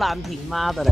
蓝屏妈的嘞，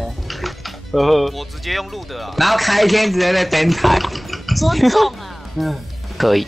呵呵，我直接用录的啊。然后开天直接在灯台，尊重啊！嗯，可以。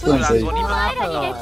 不能声音。妈的！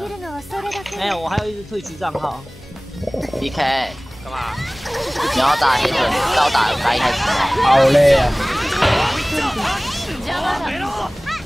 没有，我还有一只退区账号。PK，干嘛？你要打黑盾，要打白一开始吗？好累啊！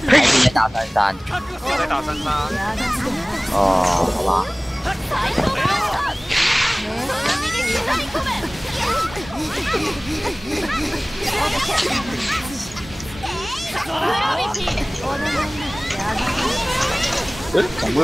白一也打三三。我在打三三。哦，好吧。えあ뭐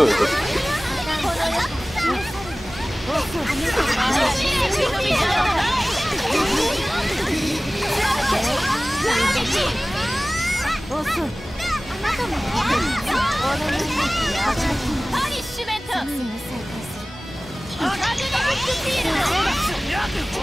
야이거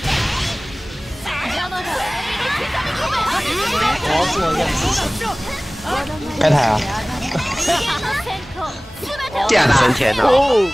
パ我要做一件事情，开台啊！假的神钱哦！哦，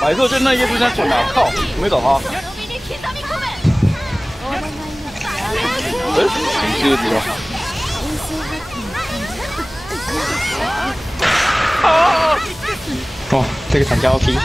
白色就那叶不想准啊！靠，没找他。哎，这个知道。哦，这个惨叫 P。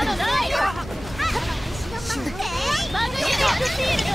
いの道などないマグネティックフィールド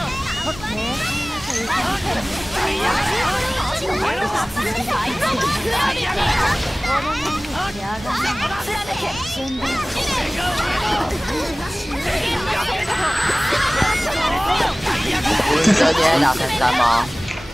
你今天打三三吗？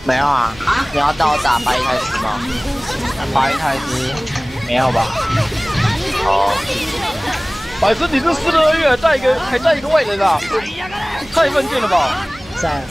没有啊。你要到打白一开始吗？白太子没有吧？哦， 百思，你这四个月带一个还带一个外人啊？太犯贱了吧！在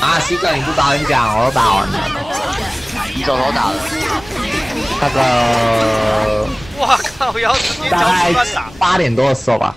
啊，西哥你不早点讲，我都打完了。你手头打的。那个我靠！要直接交大概乱打。八点多的时候吧。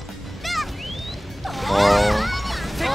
哦，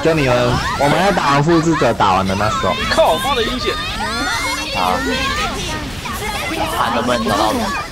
就你们我们要打完复制者打完的那时候，靠，妈的阴险！好，看能不能找到人。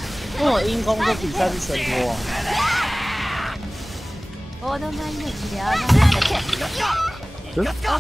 因为我阴公这比赛是神多，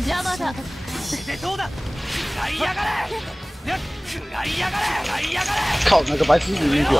邪魔だ靠，那个白痴子晕血。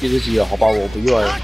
一只鸡了，好吧，我不意外了。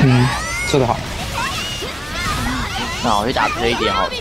嗯，做得好。那我去打推一点好了。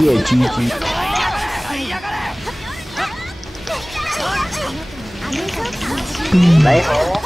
夜狙来好。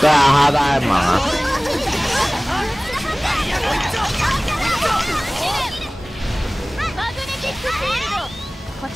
对啊，他在忙。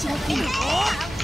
ち。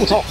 我操！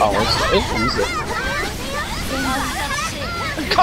啊，我死！哎，我死！靠！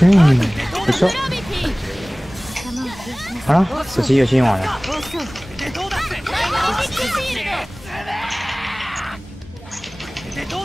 嗯，不错。好了，这期游戏玩了。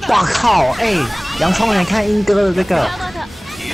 哇靠！哎、洋葱人看英哥的这个，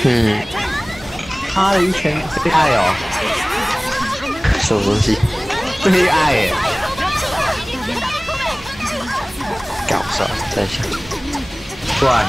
嗯，他的一拳最爱哦，什么东西？最爱耶！搞笑，在想。不然，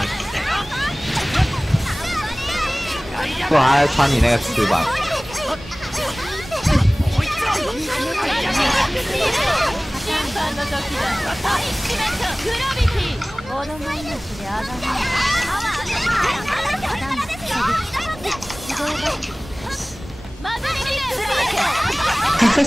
不然他在穿你那个翅膀。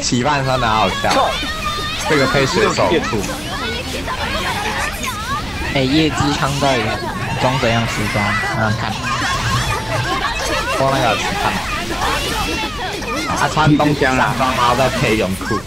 奇幻穿的好笑，这个配水手裤。哎，叶之昌到装怎样服装？让、嗯、看，光那看。他穿冬枪啦，然后再配泳裤。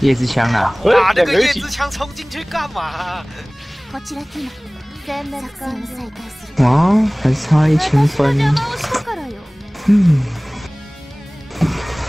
叶之枪啦，哇，那个两个一起叶之枪冲进去干嘛？こちらティナ全滅作戦を再開する哇，还差一千分，邪魔をしたからよ嗯，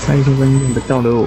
差一千分用不到喽，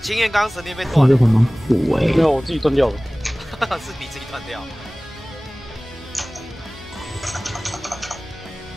经验钢神那边断了，哇这很蛮苦哎没。有，我自己断掉了。是你自己断掉。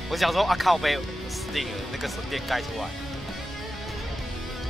我想说啊靠背，我死定了，那个神殿盖出来，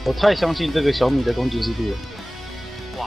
我太相信这个小米的攻击速度了。哇，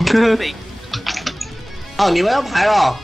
哦，你们要排了。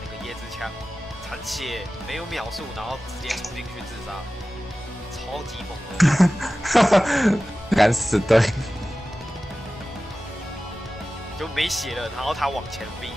那个椰子枪，残血没有秒数，然后 敢死队，就没血了，然后他往前逼，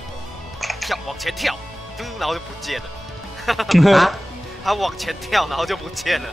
跳往前跳，噔，然后就不见了。啊他往前跳，然后就不见了。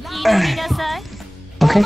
聞いてみなさいお OK，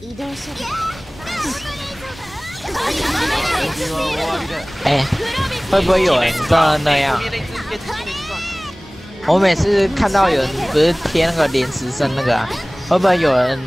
移動処理哎、会不会有人真的那样我每次看到有人不是贴那个连时胜那个啊，会不会有人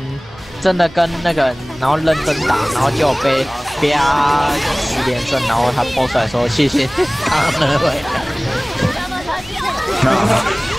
真的跟那个人然后认真打，然后就被啪十连胜，然后他 po 出来说谢谢他 那位，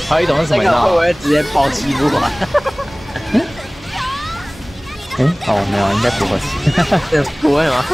还有一种是什么？你知道吗？会直接爆欺负完？哎，哦，没有，应该不会。不会吗？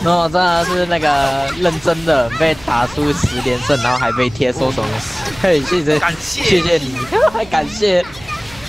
那我真的是那个认真的被打出十连胜，然后还被贴说什么？嘿，谢谢，感谢谢谢你，还 感谢。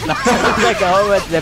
然后那个会不会直接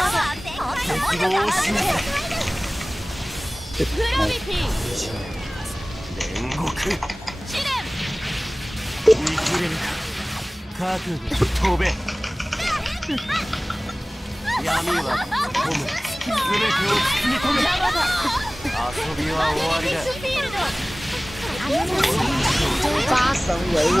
八神维维，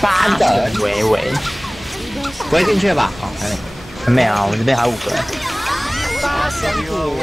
八神维维，不进去吧？很美啊，我这边还五个。八神维维。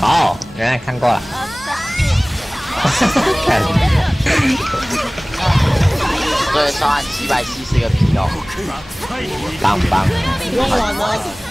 好，原来看过了。哈哈。七百七十个皮哦，棒棒，太棒了。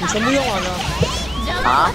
你全部用完了。啊？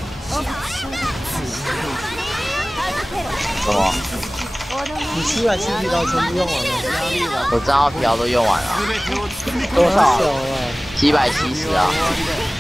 什么？你七百七十刀全部用完了，我账号票都用完了，多少了？七百七十啊！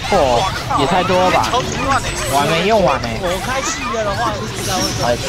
嚯，也太多了吧？我还没用完呢，我开七个的话，应该会才吃。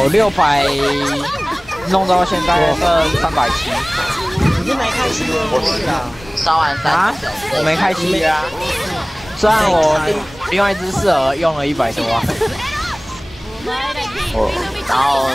我六百弄到现在剩三百七。你是没开七的，我是啊。刷完啊三，我没开机啊。虽然我另另外一只四儿用了一百多啊，我然后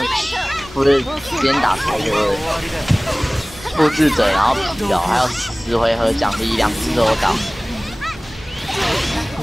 不是边打牌就会复制者，然后比较，还有十回合奖励两次都有到。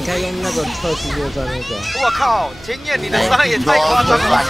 你可以用那个特殊作战那个。我靠，天燕你的伤也太夸张了吧！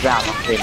这样对。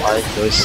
我要休息。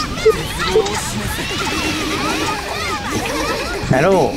来喽！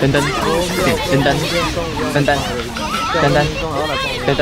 噔噔噔噔噔噔噔噔噔噔噔噔噔。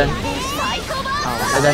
噔噔，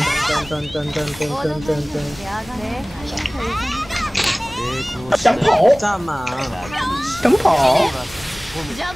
噔噔噔噔噔噔噔。想跑，想跑。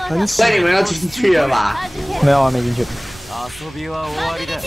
很所以你们要进去了吧？没有啊，没进去。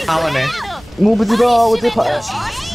他们呢？我不知道，我在跑。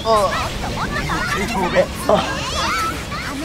哦，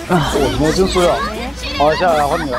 我我就说了，好，下来换你了。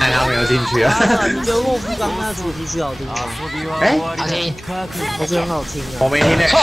哎，他没有进去啊。你觉得洛夫刚那主题曲好听吗？哎，好听，我觉得很好听啊。我没听呢。操！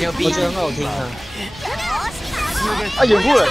牛逼我觉！得很好听啊。啊，掩护了。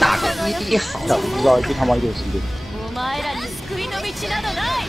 大个一好。不知道，就他妈有时间。お前らに救いの道などない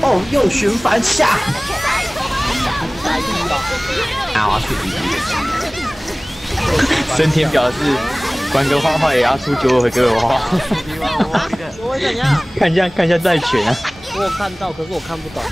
哦，又循环下。啊，我要去升天表示， 关哥画画也要出九尾给我画。我会怎样？看一下，看一下再选啊。我有看到，可是我看不懂。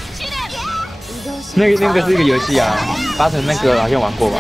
那个那个是一个游戏啊，八成那个好像玩过吧？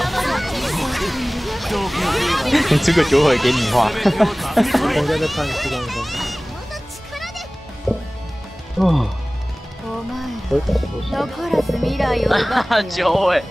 这个九尾给你画。人家在看时光风。哦，お前ら残らず未来を奪って九尾，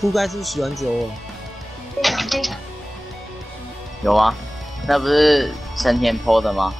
初该是不是喜欢九尾？ 有吗？那不是成田 PO 的吗？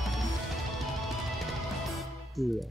是哦。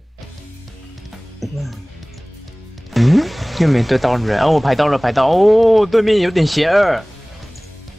嗯，又没对到人，哦，我排到了，排到哦，对面有点邪恶。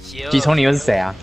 邪恶吉冲你又是谁啊？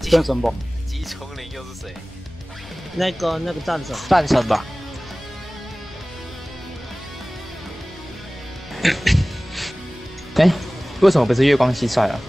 战神不。吉冲林又是谁？那个那个战神，战神吧。哎，为什么不是月光蟋蟀啊？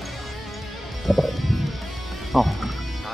哦，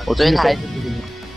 我最近才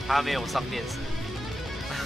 他没有上电视。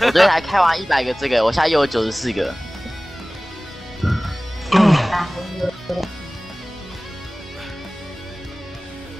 我昨天才开完一百个这个，我现在又有九十四个。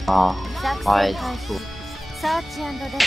啊，作はい戦開始サーチデス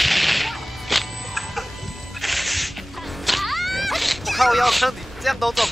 我靠，要枪你这样都中。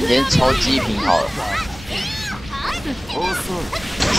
你先抽机瓶好了。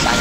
三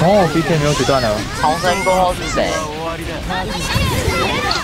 哦，B K 没有子弹了。重生过后是谁？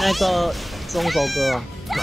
那个中首歌啊，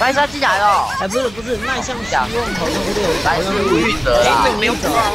白沙进来了，哎，不是不是，迈向希望好像是有，白是吴宇哲啦，没有中啊！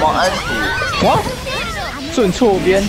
蒙恩图，哇，顺错边。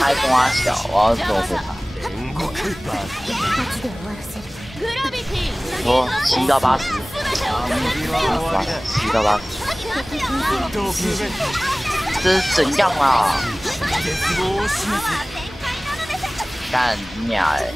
开瓜小，我要做回他。グラビティ说七到八十，哇，七到八十，这是怎样啊？干你娘哎！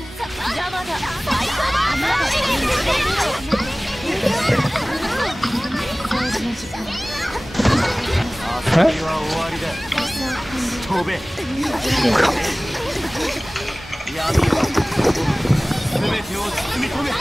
え飛べ闇を全てを包み込め放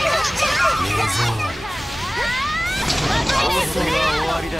送は終わりだ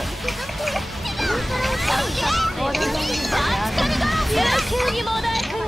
琉球にもだいくん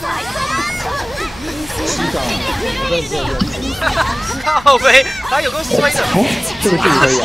最高だ靠背，他有个摔的，这个这个可以啊。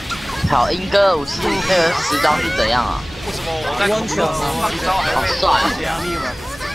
好，英哥的武器那个十招是怎样啊？为什么我在空中放招还好帅，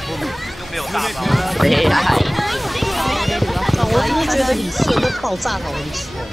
又没有大招？厉害！我真的觉得你射都爆炸头很奇怪。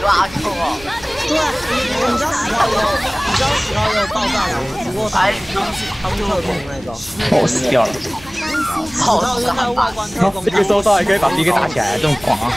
拉控哦，对啊，你你知道十号有，你知道十号有爆炸头，不过他哎，他是特工那种。哦，我死掉了。十号跟他外观特工，这个收到还可以把 B K 打起来，这么狂啊！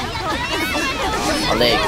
好累个，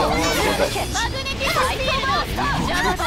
マグネティックシールド邪魔だ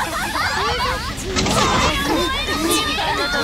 審判の時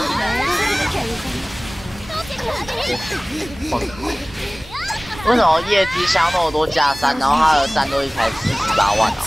为什么业绩箱那么多加三，然后他的战斗力才四十八万啊？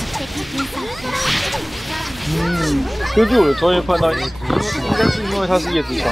嗯，根据我的专业判断，应该是因为他是叶子枪。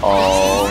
哦，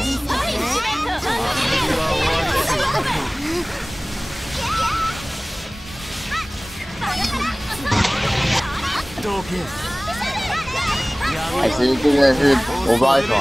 还是这真的是我不知道为什么，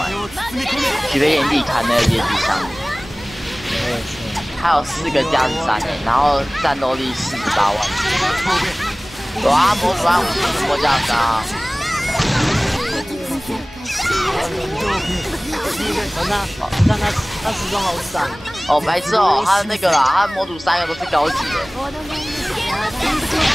许飞眼底看那个阶级上，他有四个加十三欸然后战斗力四十八万，哇，魔主万五十波加十三啊！看他，看他，他时装好闪，哦，白痴哦，他那个啦，他模组三个都是高级的，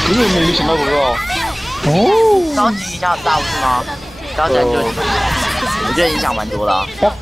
可是没影响到多少。哦，高级影响很大不是吗？高级就我觉得影响蛮多的、啊。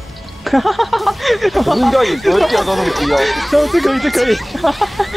可是应该也不会掉到那么低哦。哦，这可以，这可以，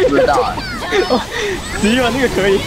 不知道哎、十一万那个可以，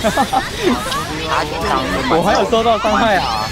他经常就蛮我还有收到伤害啊，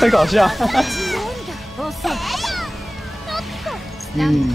太搞笑。嗯，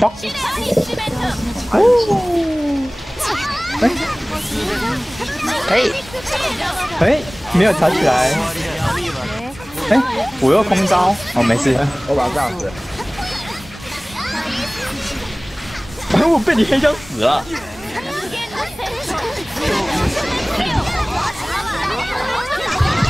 好，哦，哎，可以，哎，没有吵起来。哎，我又空招，哦，没事，我把它这样子，哎，我被你黑枪死了。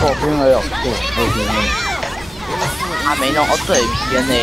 哦，偏了哟，对，还有偏了。他没弄哦，对偏呢，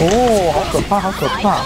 哦，好可怕，好可怕。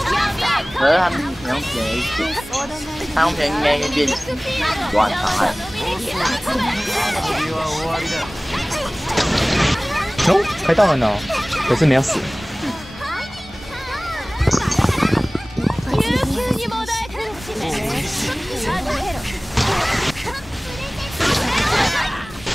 可是他们平常偏一点，他用偏应该会变几万伤害。哦，开到了呢，可是没有死。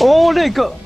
哦，那个，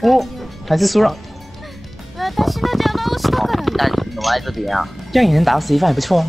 哦，还是输了，私の邪魔をしたからね但我在这边啊，这样也能打到十一番，也不错啊。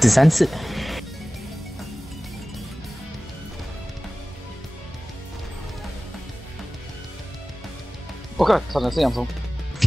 只三次，我靠，惨的是洋葱。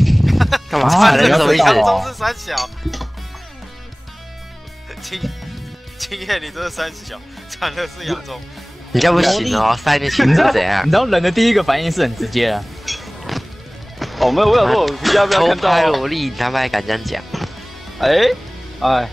干嘛？啊人什么意思你要知？道中是三小。青青叶，你这是三小，惨的是洋葱。你这不行哦，塞进去是怎样你？知道人的第一个反应是很直接的，哦，没有，我想说，我要不要偷看到？拍萝莉，你他妈还敢这样讲？哎，哎，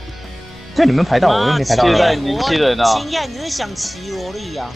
就你们排到我，我又没排到现在你。年轻人啊，青燕，你是想骑萝莉啊？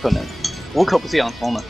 可能，我可不是洋葱呢。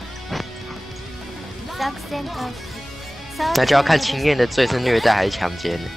作戦開始那就要看青燕的罪是虐待还是强奸了。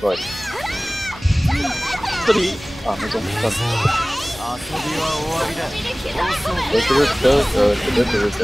对，这里啊，没中，算了。得得得得得得得，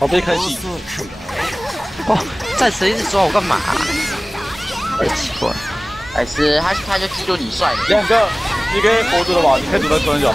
好被开戏。哦，暂时一直抓我干嘛？好奇怪。还是他他就嫉妒你帅，两个，你可以活着了吧？你可以走在转角。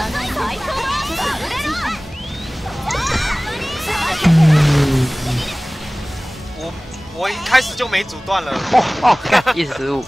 我我一开始就没阻断了。哦哦，干一时失误。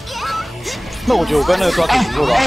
那我觉得我跟那个抓挺不错的啊。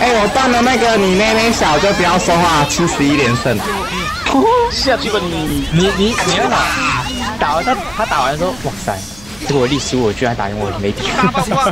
哎、我断了那个你妹妹小就不要说话，七十一连胜。下去吧你。你你你要打打完他他打完说，哇塞，我历史我居然打赢我没敌。大爆光！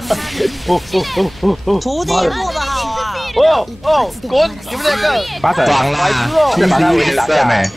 哦哦哦哦哦！徒弟过得好啊！哦哦，滚！你们两个，八成，爽白痴哦！再把他围打下来，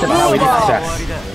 再把他围打下来。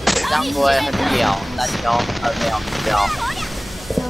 这样不会很屌，单挑很屌屌。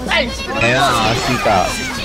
没有，是的。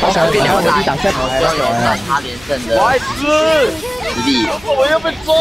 我想给你围打下来，就有让他连胜的白痴！实力。我又被抓了。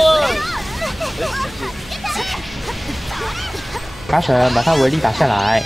八成，把他围力打下来。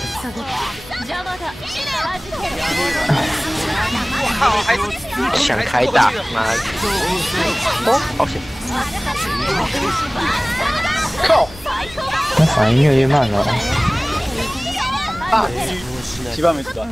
邪魔だ弾ける靠，还是想开打，妈的！哦，好险！靠！那反应越来越慢了。啊！七八没子弹。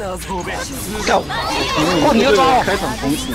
靠！哦，你又抓我！开场冲刺。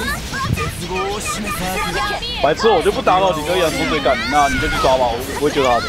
白痴，我就不打扰你跟洋葱对干，那你就去抓吧，我不会救他的。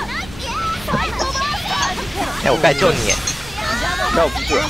哎，我该救你。那我不去了。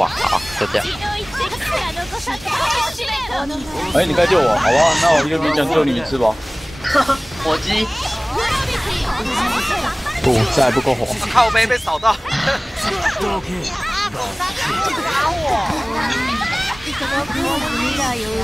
哇，好，就这样。哎，你该救我，好吧？那我就勉强救你一次吧。火鸡，不，这还不够火。靠背被扫到。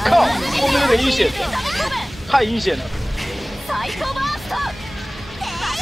靠！后面有点阴险，太阴险了。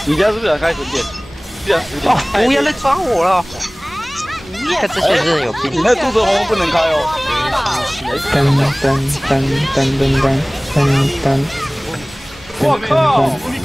你家是不是想开神殿？既然十点，不要再抓我了！看这些人有病你。那肚子红不能开哦。噔噔噔噔噔噔噔噔。我靠！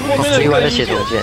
后面的最后的人写左键，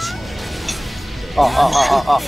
啊啊啊啊啊！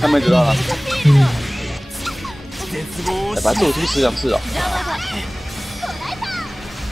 他们知道了。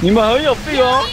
你们很有病哦！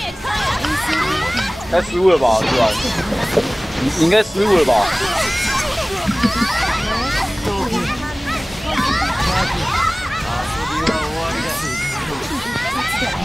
该失误了吧，是吧？你你应该失误了吧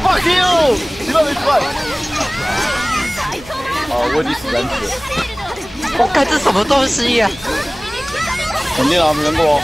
？fuck you！你都没出来。哦，我已经死三次了。我看这什么东西呀、肯定啊，没人过哦。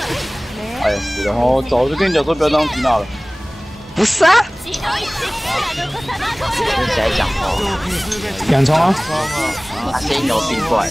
哎呀，死了！我早就跟你讲说不要当缇娜了。不是啊，跟谁讲话？洋葱啊，他声音有变怪，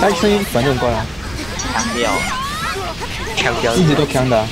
他声音反正很怪啊，强调。强调一直都强的啊。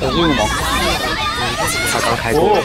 小心吗？他刚开过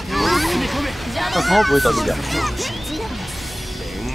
他不会找你讲。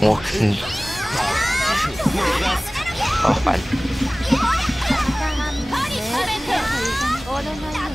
我嗯，好烦。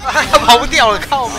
他跑不掉了，靠！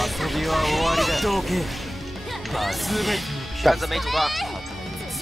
但是没主断，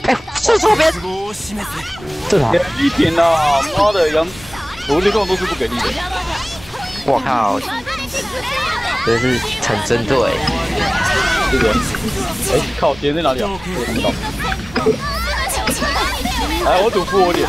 哎，这左边，这啥？一点啊！妈的，杨，我的控都是不给力的。我靠，这是很针对。这个，哎，靠，点在哪里啊？我看不到。哎，我赌负我点。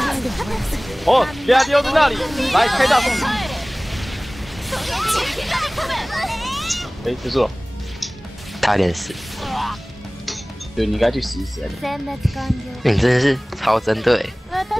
哦，俩丢在那里，来开大送你。哎，结束了，差点死，对，你应该去死一死。你真的是超针对。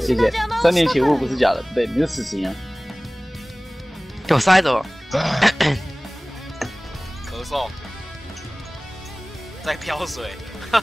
谢谢。三年前雾不是假的，对，你是死刑啊。给我塞走。咳嗽，在飘水，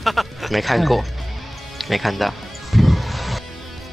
没看过，没看到。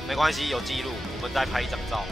没关系，有记录，我们再拍一张照。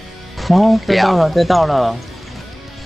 哦，再到了，再到了，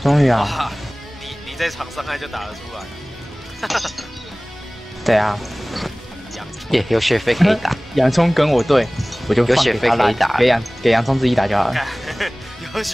终于啊！啊，你你这场伤害就打得出来，对啊，洋耶，有雪飞可以打。洋葱跟我对，我就放有血给他来费可以打给洋给洋葱自己打就好了。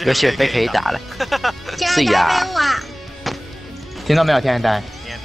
有血飞可以打了。是呀，听到没有，天然呆？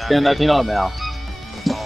现在听到了没有？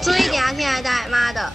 注意点啊，天然呆，妈的！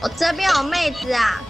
我这边有妹子啊，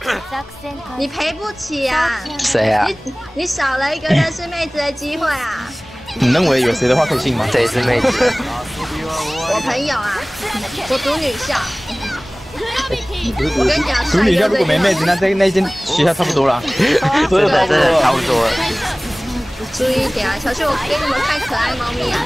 你赔不起啊！谁啊？你你少了一个认识妹子的机会啊！你认为有谁的话可以信吗？这也是妹子。我朋友啊，我读女校，我跟你讲，读女校如果没妹子，那在那间学校差不多了。真的真的差不多了。注意一点啊，小心我给你们看可爱猫咪啊！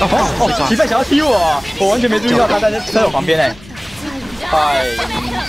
哦哦，奇怪想要踢我，我完全没注意到他在在我旁边哎。太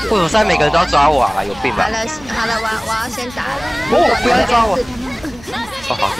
为什么现在每个人都要抓我啊？有病吧好？了好了，我要我要先打了。哦，不要抓我！哦，好的。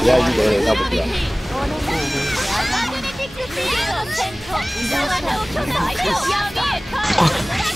不要一个人，要不不要。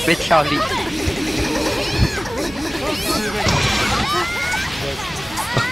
被跳力。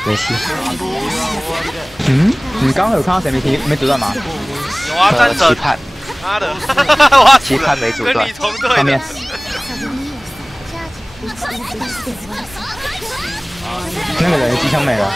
没事。嗯，你刚刚有看到谁没踢没阻断吗？有啊，呃，战神，期盼，妈的，我期盼没阻断跟你。同队上面，那个人机枪没了。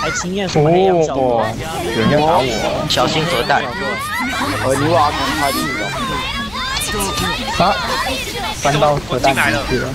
还经验什么黑曜效果哦？，有人要打我小心核弹。呃，你挖空他进去了。啊！翻到核弹进来了去了。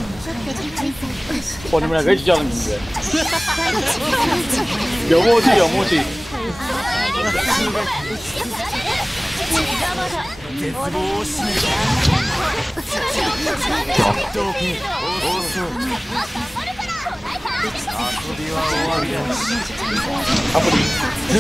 哇，你们两个一起叫的名字，有默契，有默契。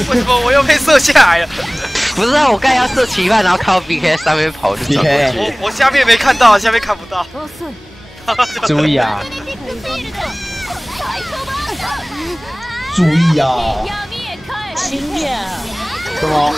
为什么我又被射下来了？不是啊，我刚才要射期盼，然后看到 BK 在上面跑就转过。我我下面没看到，下面看不到。注意啊！注意啊！轻点，什么？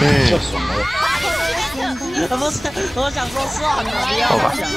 嗯。不是，我想说算了，不要讲了。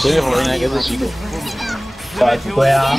所以后面那个是西哥，对啊，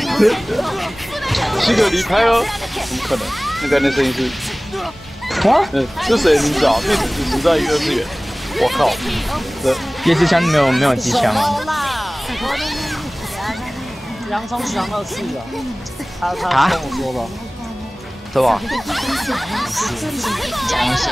西哥离开哦，怎么可能？那个那声音是，啊，嗯，是谁的名字啊？妹子只存在一个次元，我靠，这叶之枪没有没有机枪啊，洋葱喜欢二次的，他他跟我说的。是吧？讲一下，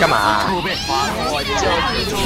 干嘛？我救地图，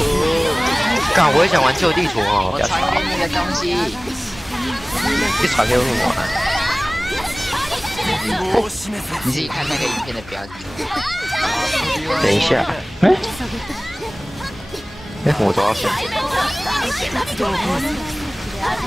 干，我也想玩旧地图哦。我传给你个东西，你传给我什么？你自己看那个影片的标题。等一下，哎，哎，我多少钱？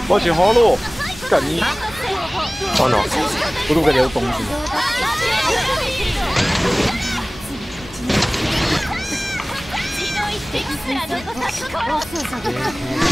我请好路，干你！哦 no，不都给你的东西。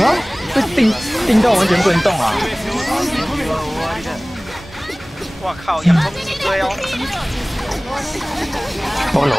啊！被钉钉到完全不能动啊！哇靠，洋葱一堆哦！哦 no！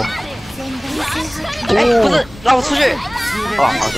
哎，不是，让我出去！啊，好的，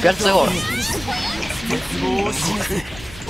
不要追我了。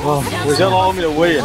哇，我想到后面的威严。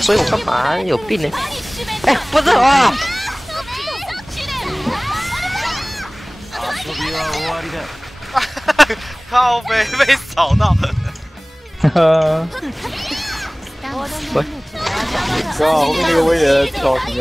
所以我干嘛有病呢？哎，不是我。靠背被扫到。呵呵。喂。哇，后面那个威严超重要。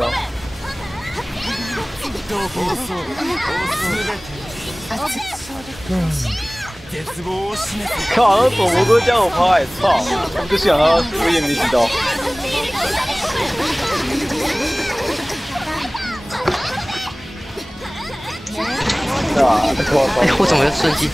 靠，那躲不过叫我跑，操！我就想到我也没知道。啊，哎，我怎么又瞬间？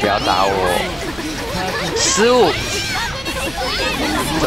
不要打我！失误。对，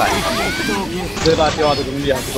这把 tiêu 的功力还不错。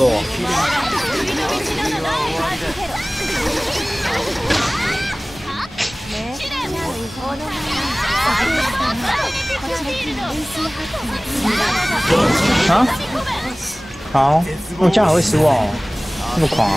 啊？好，我这样还会失望哦，这么狂啊！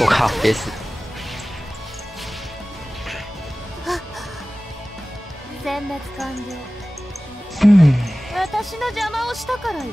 我靠，别死！嗯。私の邪魔をしたからよ。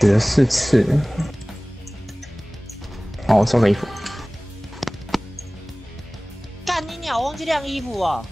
死了四次。 好，我收个衣服。干你鸟！忘记晾衣服啊！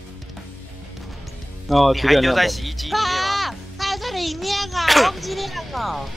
哦，你还丢在洗衣机里面啊，还在里面啊！忘记晾了。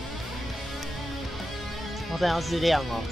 我等下是晾哦。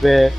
对。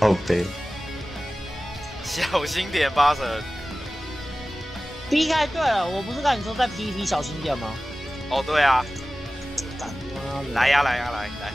好悲。小心点，八神。B 开对了，我不是跟你说在 PVP 小心点吗？哦，对啊。来呀来呀来来！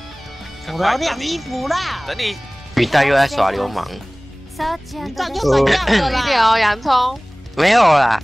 我要晾衣服啦！等你。鱼蛋又在耍流氓。鱼蛋又怎样了啦？条洋葱。没有啦。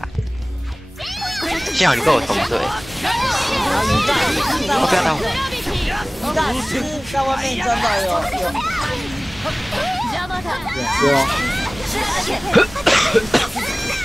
幸好你跟我同队。我不要打我。鱼蛋是在外面真的有有。对啊。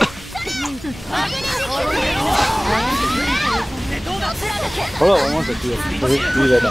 好了，我忘手机了，我是第一个的。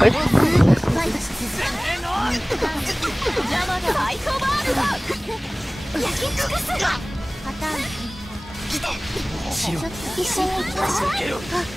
哎。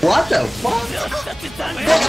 我的妈！我冲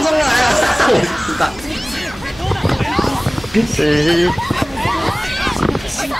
来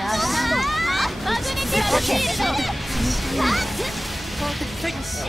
啊！是。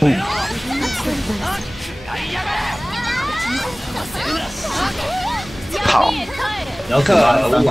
跑！姚克五百。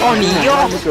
哦，你又那个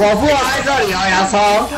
我不爱这里哦，洋葱。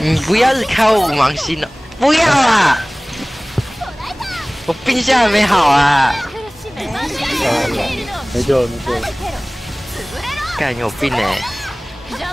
你不要是开我五芒星了，不要啊！我病现在还没好啊！没救了没救了。干你有病哎、邪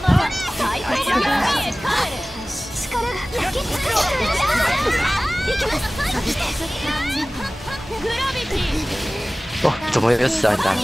魔は最高の海へ帰るグラビティ哇，怎么又死啊你蛋？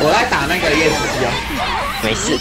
我在打那个夜视机哦。没事，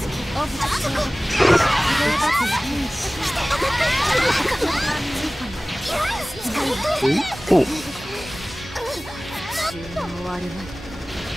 不，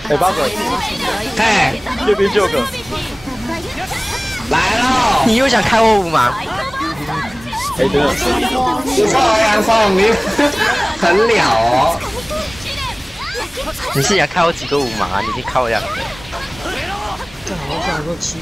哎，八哥！哎，这边救个，来了！你又想开我五吗？哎，等等，不错哦，洋葱，你很了哦。你是想开我几个五芒啊？你已经开我两个。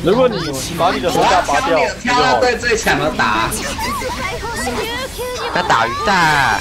如果你把你的手我要下拔掉，挑你就好了。挑那队最强的打。那打鱼蛋，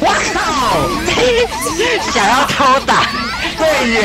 我靠！想要偷打，对眼。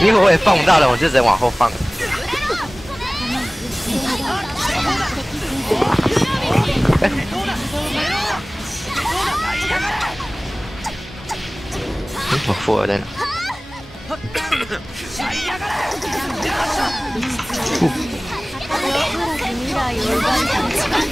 因为我也放不到了，我就只能往后放。嗯我富尔在哪？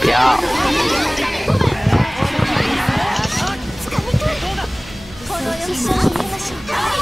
不要！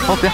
哦，不要！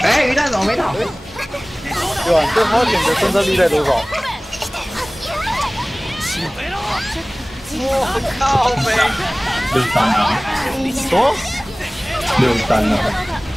哎，鱼蛋怎么没倒？对吧？这他点的生存率在多少？靠背，六三啊，什么？六三啊，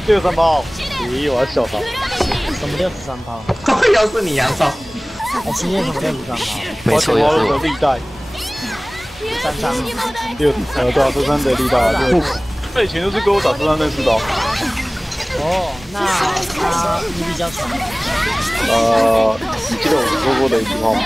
六三八？咦，我要笑他。什么六十三包？又是你杨少。我今天什么六十三包？没错，又是我。的历代三张。六，呃，对啊，这三的历代啊，对。他以前都是跟我打这三认识的哦。哦，那他你比较强。呃，你记得我说过的一句话吗？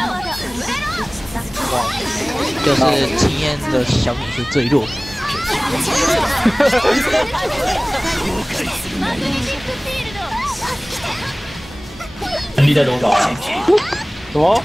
就是经验的小米是最弱。能力在多少啊？什么？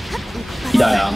一代啊，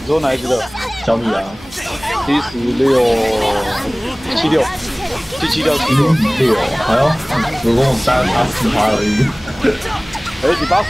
你说哪一只的？小米啊，七十六，七六，七七六七一六。六，哎呦，我跟我差差四趴而已，哎，你八十，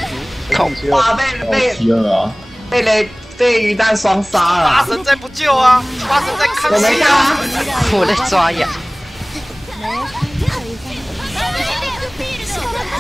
靠七哇，二，被我被七二啊，被雷被鱼蛋双杀了。八神在不救啊，八神在看我没看戏啊。啊。我在抓痒。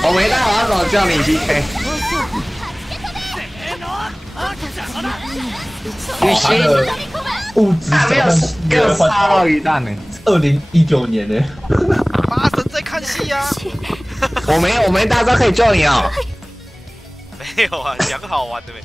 我没带，我要怎么叫你 PK？雨欣，物质他没有没有杀到鱼蛋呢。二零一九年呢，八神在看戏啊。我没有，我没大招可以救你哦。没有啊，讲好玩的呗。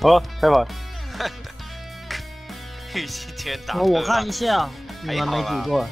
好了，开牌。玉溪天打。哦，我看一下，你们没赌过。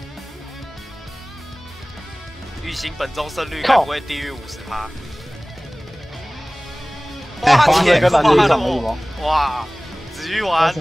玉兴本周胜率靠该不会低于五十趴？哎哇，花铁姐跟篮球花场而已吗？哇，子玉丸，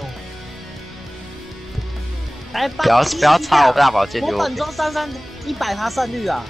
哎，不要不要插我大宝剑给我我本。周三三一百趴胜率啊！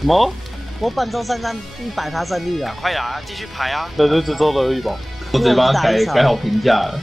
什么？我本周三三一百趴胜率啊！快啊，继续排啊！对对只做的而已吧。我直接帮他改改好评价了。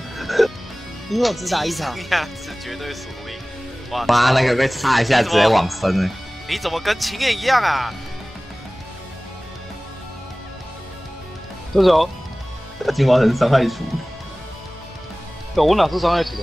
因为我只打一场 这，样子绝对输赢。哇，妈，那个被插一下直接往生了。你怎么跟秦燕一样啊？多少？进化成伤害除， 我哪是伤害值的？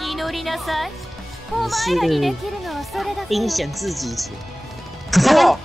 祈りなさいお前らにできるのはそれだけ阴险自己值。哇！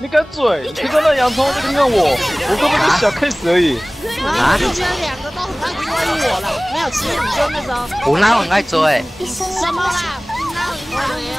你敢嘴？你看那洋葱在看看我，我根本就小 case 而已。啊！你居然两个都很爱追我了，没有，其实你就那个我哪有很爱追？什么啦？哪有没有？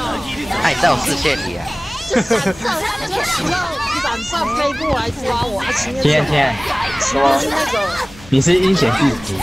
那你在我视线里啊？ 就闪射，就只要闪射飞过来抓我，啊，前面天天，前面是那个你是阴险自己，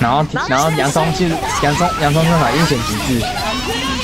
然后然后洋葱进洋葱洋葱正好阴险极致，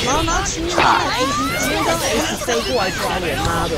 然后然后前面跟 S 前面跟 S 飞过来抓我，妈的！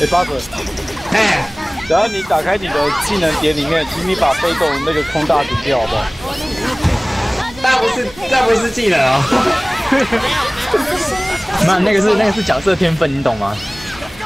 哎，八哥，哎，只要你打开你的技能点里面，请你把飞动那个空大点掉，好不好？那不是那不是技能哦，那那个是那个是角色天分，你懂吗？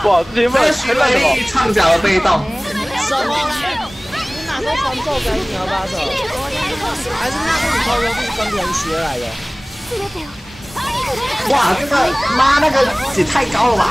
哇，这天分那徐美丽唱脚的被动，什么啦？你哪时候传授给你了，八手？还是那是你偷偷去跟别人学来的？哇，这个妈那个也太高了吧！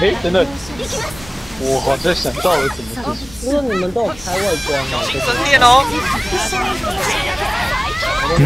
哎，等等，我好像想到了怎么事情。因为你们都有开外挂吗？新神殿哦，嗯，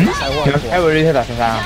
你们开维瑞特打三三啊？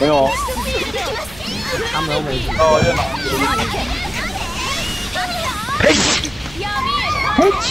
没有，他们都没听。哦，在哪？嘿，嘿，去！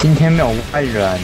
今天没有外人，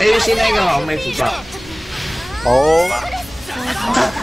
A C 那个我没补到。哦。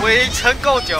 围城够久。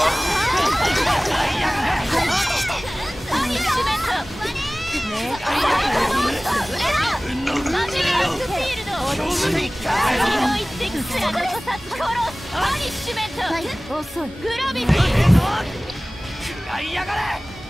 遅い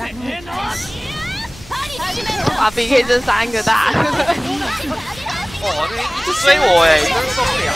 了。把 BK 这三个大，哦，那一直追我哎，真受不了。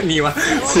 你们吃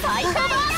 最高だ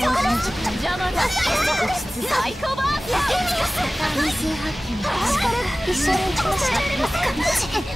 バー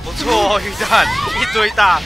不错战一堆大、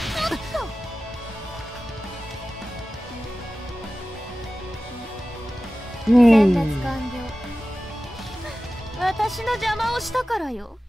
私の邪魔をしたからよ。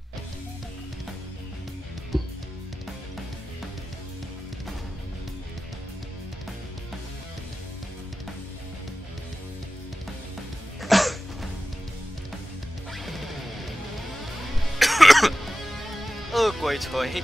恶鬼锤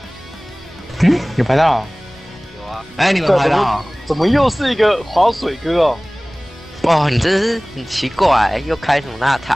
嗯，有拍到？有啊，哎，你们拍到？怎么又是一个划水哥哦？哇，你真是很奇怪，又开什么纳塔？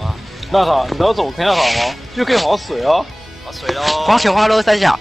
啊，纳塔，你知道怎么开纳塔吗？就可以划水哦！划水喽！花钱花落三小，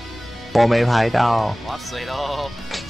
我没拍到。划水喽！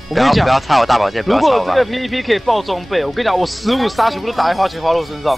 我跟你讲，不要插我大宝剑，如果这个 PVP 可以爆装备，我跟你讲，我十五杀全部都打在花钱花落身上。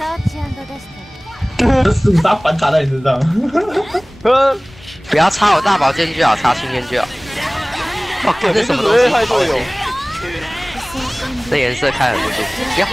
十五杀反打在你身上。呃，不要插我大宝剑就好，插青烟就好。哇，这什么东西？太队友。这颜色看很不舒服，不要。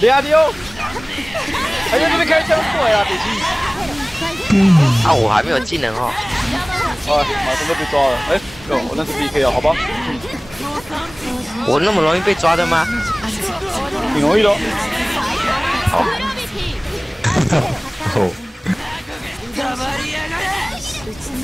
俩丢！还在这边开枪过来啊，北京。啊，我还没有技能哦。哎，马上就被抓了。哎，哟，我那是 BK 啊，好吧。我那么容易被抓的吗？挺容易的。好。哦。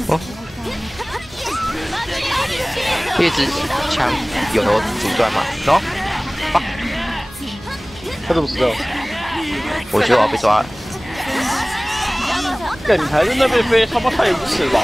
哦。叶子枪有阻断吗？喏，棒！他怎么死掉？我觉得我要被抓了。干，你还在那边飞，他妈太无耻了吧！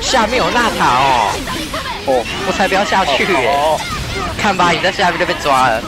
下面有纳塔哦。哦，我才不要下去耶！看吧，你在下面就被抓了。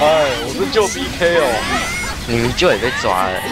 哎，我是救 BK 哦。你们就也被抓了。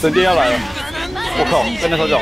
神殿要来了！我靠，跟他烧脚。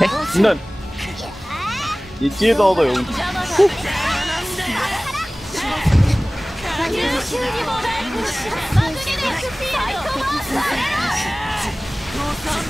哎，嫩，你接招的有问题。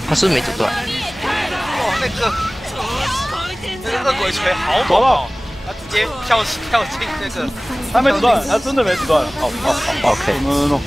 他是没阻断。哇，那个那个恶鬼锤好猛哦！他直接跳跳进那个，他没阻断，他真的没阻断。好好好，OK。弄弄弄。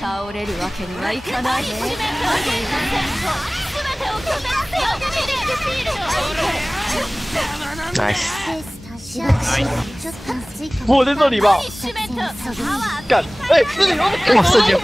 倒れるわけにはいかないナイス我在这里吧干哎这里有哇瞬间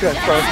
干关系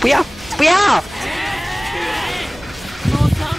不要不要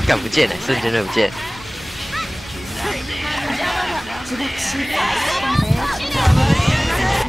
干不见了，瞬间就不见。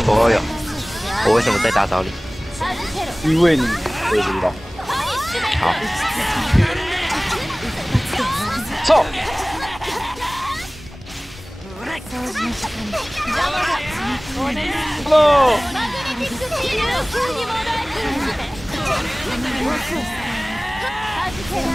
哦哟，我为什么在打扫你？因为你我也不知道。好。操。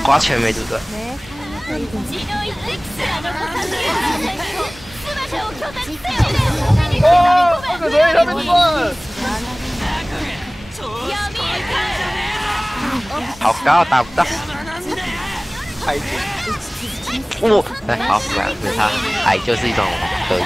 刮拳没阻断。哦，不可能，他没断。好高，打不到。矮哦，哎，好，没他，哎就是一种可以。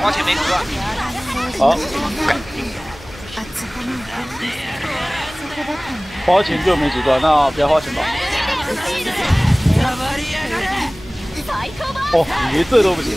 刮拳没阻断。好。花钱就没阻断，那不要花钱吧。哦，你连这都不行。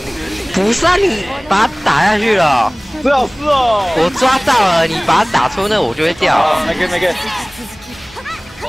不是啊，你把它打下去了。最好是哦。我抓到了，你把它打出那我就会掉。没给没给。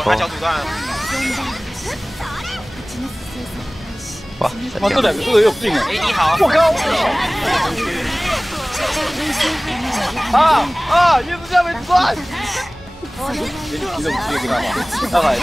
把脚阻断了。哇，他妈这两个队友有病啊！哎，你好。我靠！啊啊！叶子下没阻断。你你怎么直接给他嘛？那还是。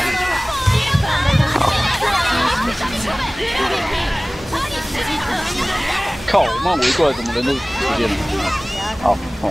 靠！我妈围过来，怎么人都不见了？好，好。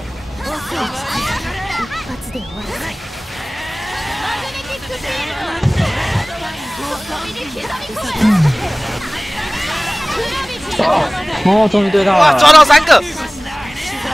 哦，终于对到了！哇，抓到三个！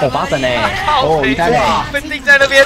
哦，八神呢？哦，一代呢？被定在那边。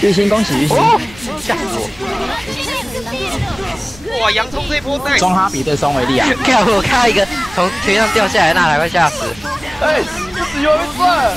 玉星，恭喜玉兴！吓死我！哇，洋葱这波带双哈比对双维利啊！看我看到一个从天上掉下来，那还会吓死。哎，不死有人赚，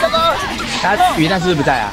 干嘛？他鱼蛋是不是不在啊？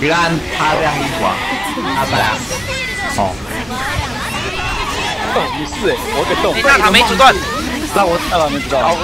鱼蛋他这样衣服啊，他在啊。哦。哦，也是哎，我给动。你大塔没阻断，那我大塔没阻断。哦，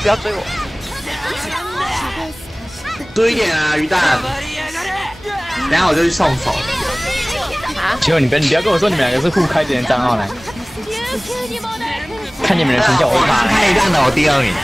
不要追我。多一点啊，鱼蛋。等下我就去送手。啊？结果你别你不要跟我说你们两个是互开别人账号来。看你们的成就，我怕。看鱼蛋的我第二名。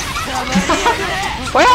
我要。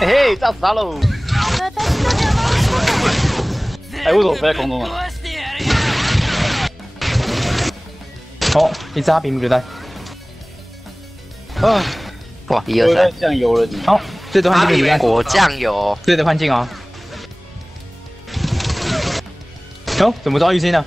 嘿嘿，炸死他喽！哎，为什么飞在空中啊？哦，一只阿平不在。啊！哇，一二三，酱油了你。好，最多换境鱼果酱油，最多换境哦。哦，怎么着玉鑫呢？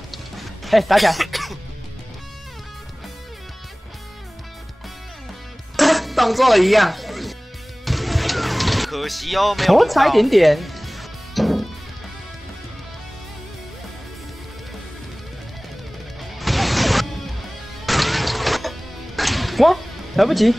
哎，打起来！动作一样。可惜哦，没有。哦，差一点点。哇，来不及！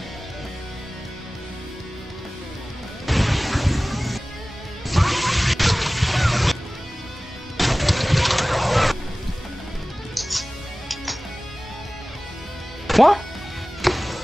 哇，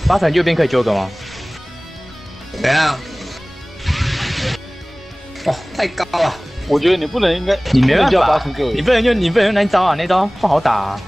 八层右边可以救个吗？怎样？哇，太高了！我觉得你不能应该，你没办法，你不能用你不能用那招啊，那招不好打啊。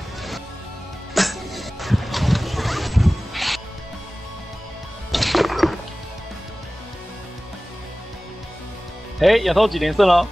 哎，亚涛几连胜了？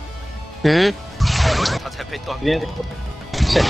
嗯，他才被断连，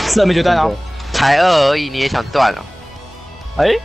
是还没决断啊？才二而已，你也想断了？哎，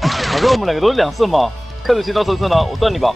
反正我们两个都是两胜嘛，看着先到三胜了，我断你吧。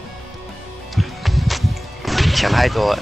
想太多了。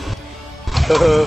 呵呵。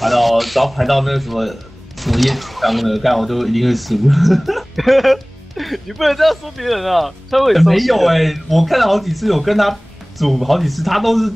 排到只要排到那个什么什么叶刚的，干我就一定会输。你不能这样说别人啊！他会没有哎，我看了好几次，有跟他组好几次，他都是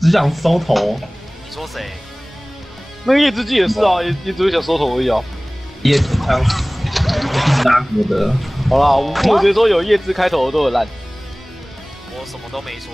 只想收头。你说谁？那个叶之记也是啊，也也只会想收头而已啊。叶之康，拉我的。好啦，我我直接说有叶字开头的都有烂。我什么都没说。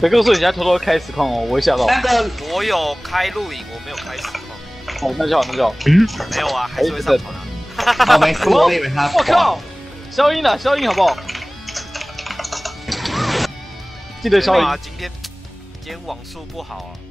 别跟我说你现在偷偷开实况哦，我会吓到。那个我有开录影，我没有开实况。哦，那就好，那就好。嗯，没有啊，还是会上传啊。哦，没事，我以为他。我靠，消音了，消音好不好？记得消音。啊今天今天网速不好啊。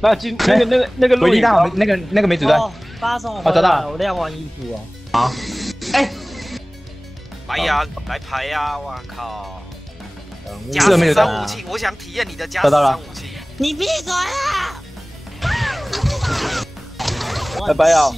那今那个那个那个录音大，那个那个没子弹。发送我，找到了，我晾完衣服哦。好。哎，来呀，来排呀！我靠。加三武器，我想体验你的加三武器。你闭嘴啊！拜拜啊！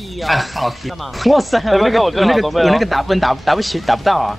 好听。干嘛？哇塞，我那个我那个我那个打分打打不起，打不到啊！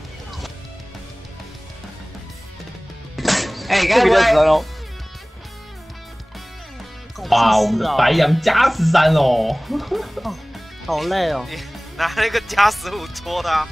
哎，该不会？哇，我们的白羊加十三哦！好累哦！你拿那个加十五戳他。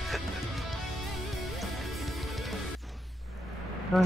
唉。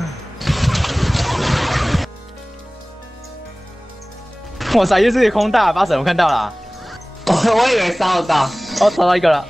哇塞，又是个空大八神，我看到了。我以为烧得到，哦，找到一个了。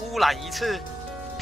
污染一次。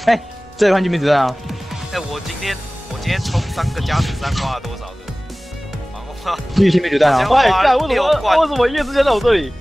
哎，这一换就没子弹啊！哎，我今天我今天充三个加十三花了多少个？花玉清没子弹啊！喂，干为什么为什么叶之前在我这里？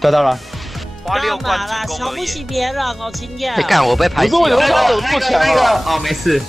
抓到了。花六罐啦，瞧不起别人哦，亲家。你干，我被排挤。我说我有枪，我不抢了。哦，没事。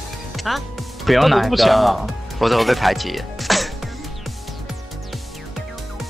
啊？不用拿，不抢了。我怎么被排挤？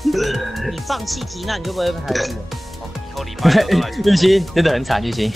你放弃提那，你就不会被排挤了。哦，以后礼拜玉清真的很惨，玉清。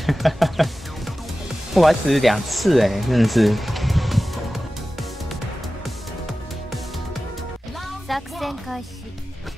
我还死两次哎，真的是。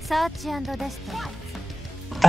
サーチデスト。唉。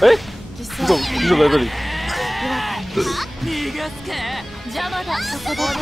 哎，你怎么你怎么在这里？邪魔だそこで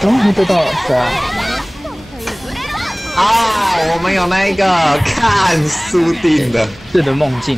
怎么会对到谁啊？啊，我们有那一个看输定的，是的梦境，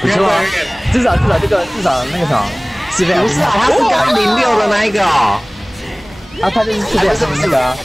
不错啊，至少至少这个至少那个什么， 是非不是啊，他是刚零六的那一个哦，啊，他就是四倍雅信那个啊，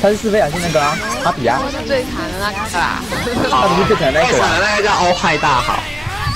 他是四倍雅信那个啊，阿比啊，是最惨的那个啊，他不是最惨的那个啊，最惨的那个叫欧派大好，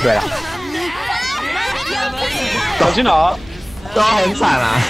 对了，小心啊！都很惨啊，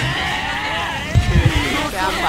不要吧，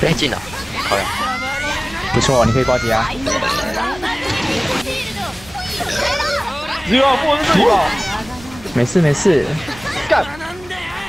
太近了，靠呀！不错，你可以挂机啊，只有不能这里吧？没事没事，干，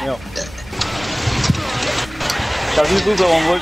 没有，小心猪蛇王会。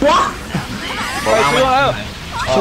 哇，快出来了！哦，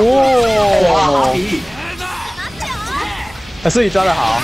啊，所以抓的好，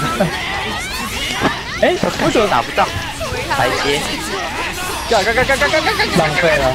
哎，为什么？打不到？台阶，干干干干干干干干！浪费了。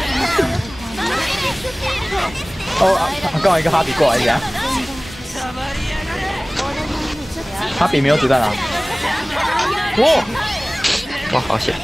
哦，啊刚好一个哈比过来一下，哈比没有子弹啊！哇，哇，好险！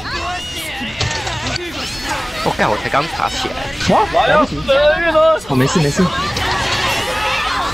我干，我才刚爬起来，哇，来不及，神运呢？哦，没事没事。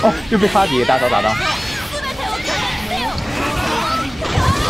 哦，又被哈比给大招打到。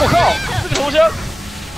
我靠，这个头像，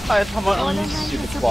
太他妈恶心了吧！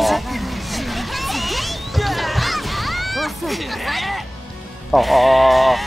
哦哦哦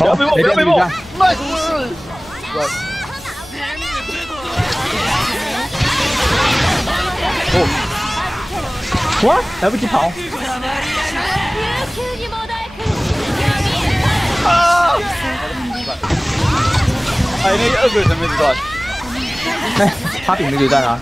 哦！不要被我，不要被我！nice！哇，来不及跑。啊！哎，那个二鬼神没子弹，哎，他顶没子弹啊！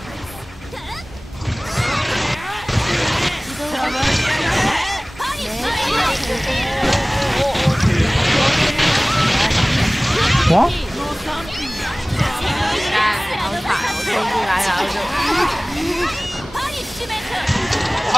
哇！好惨，我冲不来了，我就。哇！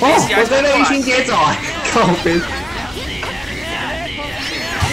哦，我被那一群劫走哎！靠！被。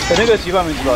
被那个鸡巴没出来。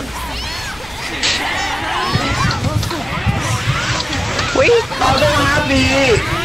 鬼！暴动哈比。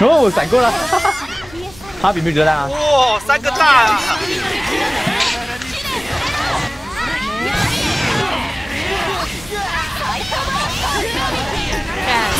哦，闪过了，哈比没子弹啊！哇，三个大啊！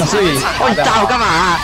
所以，哦，你打我干嘛、啊？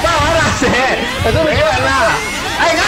干嘛打谁？我都没人了。哎，看，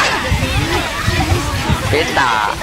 别打，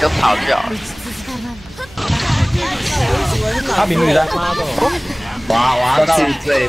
就跑掉。哈比没子弹，哇，我要去追，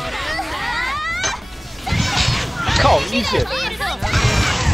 靠，一血！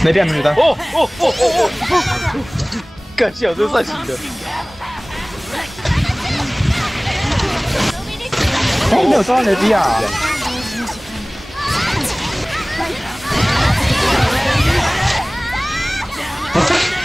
没变没子弹。哦哦哦哦哦！感谢我这算行的。哎，没有抓到雷比啊！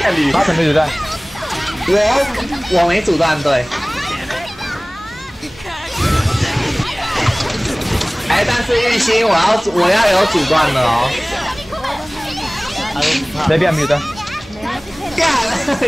太厉八成没子弹。我我没阻断对。是玉兴，我要我要有主断的哦。雷比没子弹。干，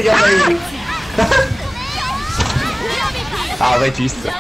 又被晕。啊，我被狙死了。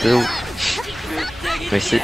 失误，没事。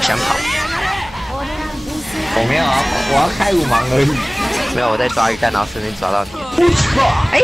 想跑，我没有啊，我要开五盲而已。没有，我在抓鱼竿，然后顺便抓到你。哎，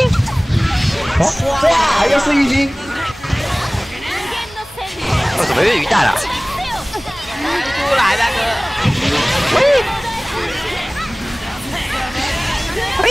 哇，又是玉兴。我怎么又鱼蛋了？出来大哥，喂，喂，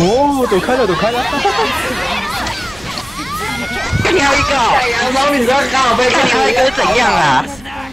哦，躲开了，躲开了。你还有一个，阳光女刚刚好被你还有一个怎样啊？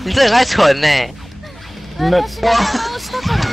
你这很爱蠢呢、那哇，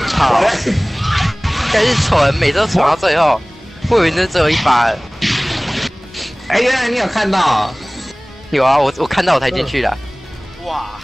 操！真是蠢，每次都蠢到最后。我以为那只有一把。哎、欸，原来你有看到、有啊，我我看到我才进去的、哇！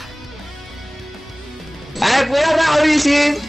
哎、不要再奥运心！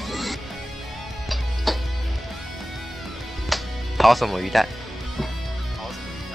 跑什么鱼蛋？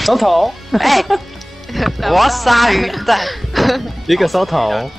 收头！哎、我要杀鱼蛋！一个收头！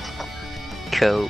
可恶！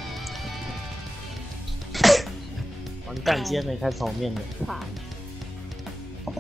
完蛋，今天没开炒面了。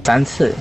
三次，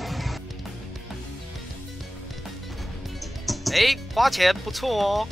哎，花钱不错哦。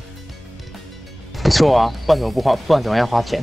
不错啊，不然怎么不花？不然怎么要花钱？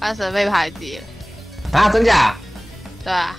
安神被排挤了，啊，真假？对啊，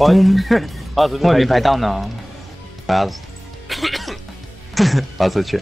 嗯，啊，这我也没排到呢。我要，我要出去。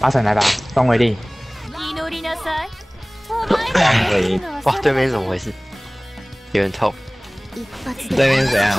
阿神来吧，双威力。祈りなさい双威，哇，对面是怎么回事？有点痛。 对面是怎样？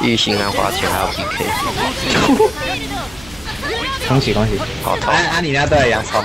玉兴和花钱还要 PK，恭喜恭喜！好痛！安安，你那队洋葱，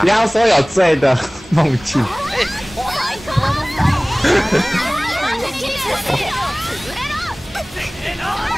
不要说有罪的梦境。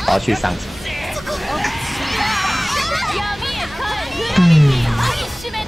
我要去上场。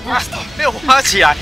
啊，没有花起来。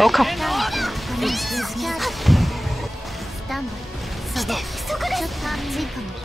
我靠！怎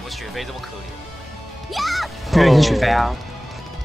么雪飞这么可怜？因为你是许飞啊，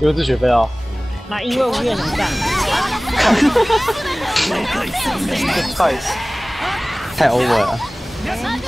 因为是雪飞啊。那因为我越能干。太太 over 了，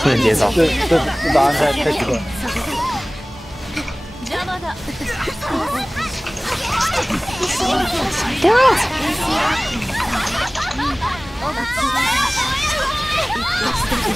不能接受。这这这答案太太奇怪。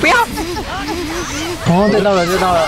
不要！哦，对到了，对到了，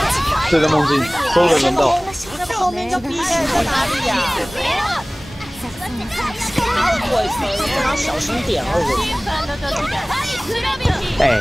这个梦境，所有的人到。那后面就 PK 在哪里呀？鬼城，让他小心点哦。哎，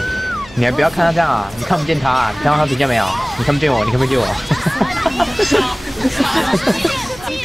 你还不要看他这样啊！你看不见他啊！你看到他评价没有？你看不见我，你看不见我。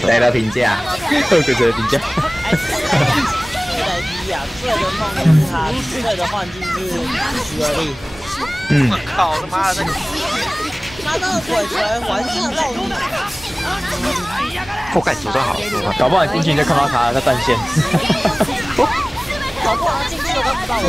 谁的评价？二哥的评价。在低呀，醉的梦境是他，醉的幻境是徐尔力。嗯。我靠，他妈的！他那个鬼城玩上到你。覆盖组装好，搞不好你进去你就看到他在断线。搞不好进去都看不到我。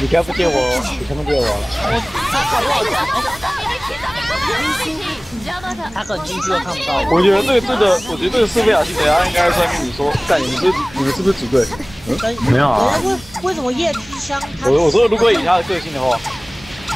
你看不见我，你看不见我。他搞不好他可能进去都看不到我。我觉得这个这个，我觉得这个是菲亚西等下应该在跟你说，干，你是你们是不是组队？没有啊。为为什么叶之香？我我说如果以他的个性的话。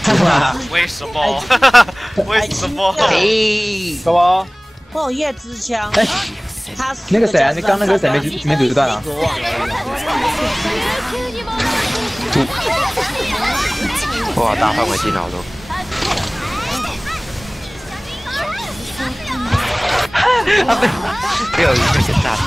为什么？为什么？干嘛？我有叶之枪。哎，他那个谁啊？你刚那个谁没没组断啊？哇，大范围进好多。啊被被有一个给炸死。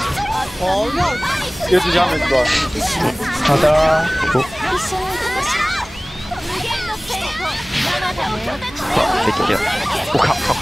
哦哟，又之枪没组断。好的。被击掉！我靠靠！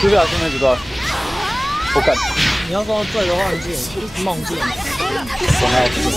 斯菲亚西没组断。我干！你要说醉的幻境、梦境，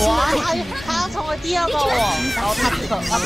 哇，他他要成为第二个我，然后他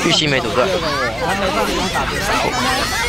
玉溪没组断，他没打别人。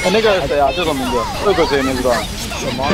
哎，那个谁啊？叫什么名字？二哥谁没组断？什么？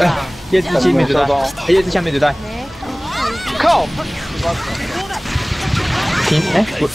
叶之心没组断，叶之香没组断。靠！停！哎，我。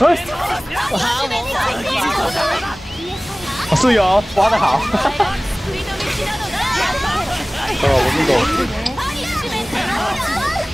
哎！我室友挖的好。哦，我不懂。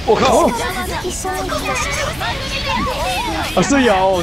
我靠！我室友，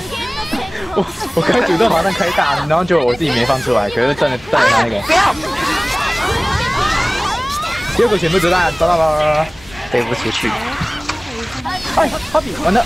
我我开主动好像开大，然后就我自己没放出来，可是站了站着那个。不要！第二个全部子弹，走到了，飞不出去。哎，哈比，完了，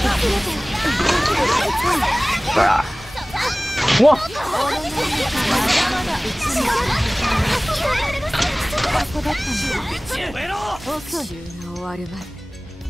意到右边那只停啊，停下面子弹。情感画面都看没有了。啊！哇！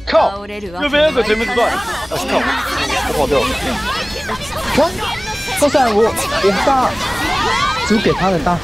靠！右边那个前面是断，啊靠！我跑掉了。哇！后山我我大，输给他的大。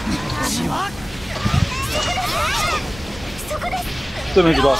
对面几段？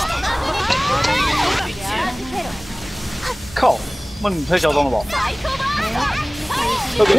靠！那你太嚣张了吧？特别？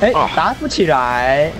哎，打不起来。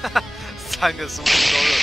三个输出都有，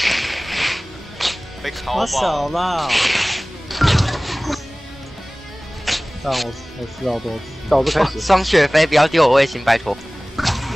被烤我爆。手了。但我我知道多次，导致开始。双雪飞不要丢我卫星，拜托。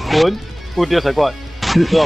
滚！不丢才怪。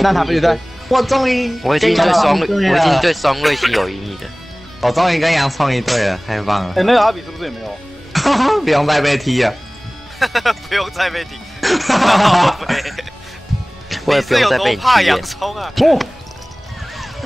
那他不就在？我终于，我已经对双，我已经对双卫星有阴影了。我终于跟洋葱一队了，太棒了！哎，那个阿比是不是也没有？不用再被踢了。不用再被踢。我也不用再被你怕洋踢了。葱啊！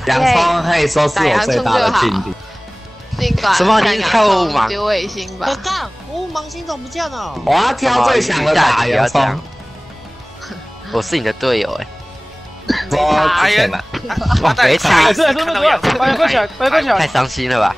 洋葱可以说是我最大的劲敌。尽管什么你看跳舞嘛丢卫星吧我。干，我盲星怎么不见了？我要挑最强的打洋葱。我是你的队友哎，说之前的，哇，没差哎，，这这这这，快快起来，快快起来！太伤心了吧？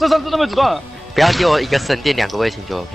这三次都被子断了。不要给我一个神殿，两个卫星就 OK。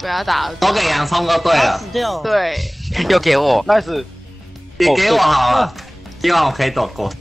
不要打了。都给洋葱就对了死，掉。对，又给我，nice，也给我好了，希望我可以躲过。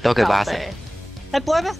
都给八神，哎，不会吧？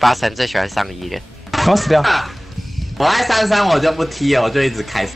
八神最喜欢上一的，我死掉。我爱三三，我就不踢了，我就一直开。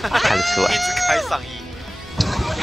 看得出来一。直开上衣，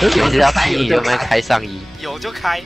一直要踢你，有没有开上一？有就开。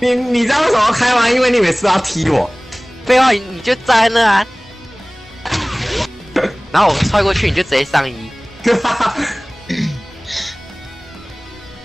你你知道为什么开吗？因为你每次都要踢我。废话，你你就站在那啊。然后我踹过去，你就直接上一，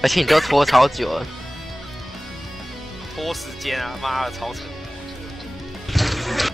而且你都拖超久了。拖时间啊，妈的，超扯！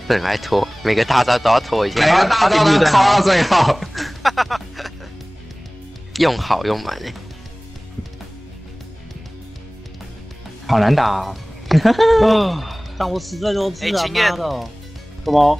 很爱拖，每个大招都要拖一下。每个大招都拖到最后。用好用满哎。好难打啊！但我死最多次啊！妈的！什么？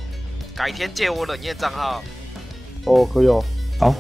改天借我冷艳账号。哦，可以哦。好，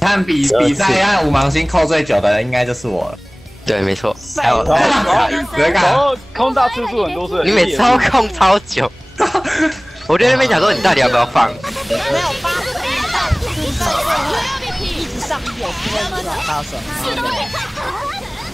看比比赛按五芒星扣最久的人，应该就是我了。对，没错。还有，然后然后空大次数很多次。你每次都控超久。我就在那边想说，你到底要不要放？没有八十一直上一有天是吧？八神。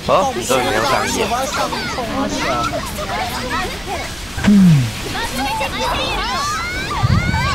哦，你终于没有上一我要上一冲啊小。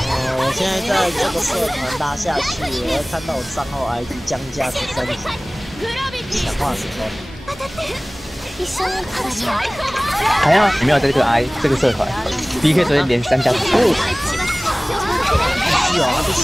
呃，我现在在这个社团拉下去，我会看到我账号 ID 降价十三级。想话的时候，还好你没有在这个 I 这个社团，BK 昨天连三加五。是哦，那是。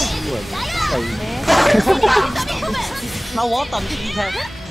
那我要等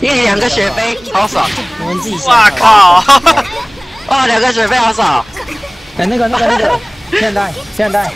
一，两个雪飞，好爽！你们自己想。哇靠！哇，两个雪飞好爽！哎，那个那个那个，现代现代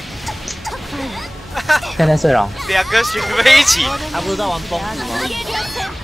现代社长，两个雪飞一起，还不是在玩崩子吗？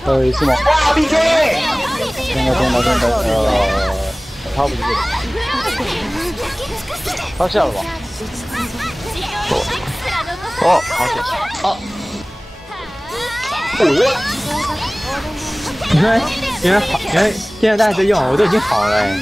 呃，是吗？哇 PK！真的真的真的，呃，他不是这个，他下了吧？哦，好险！哦，你看，原来好，原来现在大家在用，我都已经好了哎。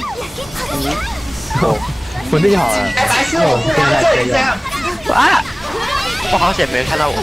哦，我这就好了。现在在用。这里这样。啊！我好险没看到我。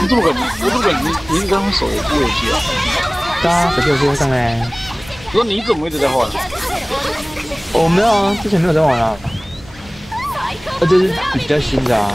你这么个，你这么个，你你是刚刚手机游戏啊？对啊，手机游戏会上来。我说你怎么一直在换？我没有啊，之前没有在玩啊。呃，这是比较新的啊。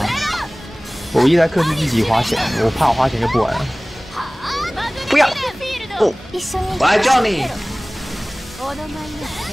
我一直在克制自己花钱，我怕我花钱就不玩了。不要！哦我来叫你。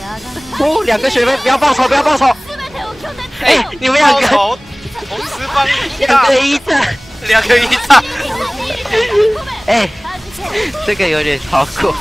哦，两个雪飞，不要报仇，不要报仇！哎，你们两个，同时放一两个一战，两个一战，哎，这个有点超过。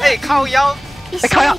哎靠腰，哎，靠腰！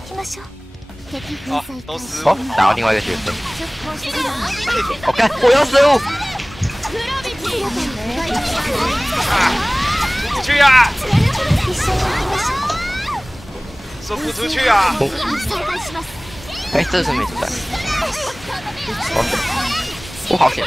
哦，都失哦，，打到另外一个雪飞。我看我又失误。不去啊！送不出去啊！哎，这是没子弹。我好险！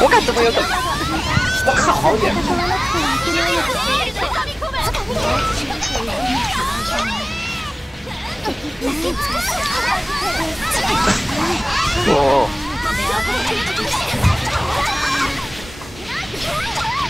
我看怎么有个？我靠，好远！哦。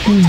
嗯。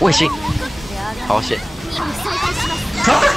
卫星，好险！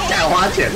敢花钱。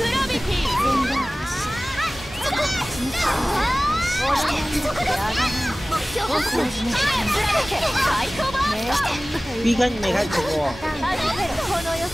B 哥你没开直播？B 哥没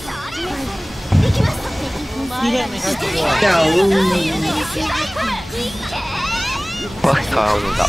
开直播？我靠，我操！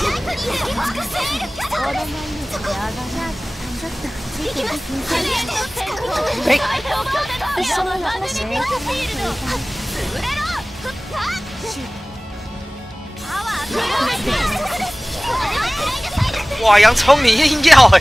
哇，洋葱你硬要哎！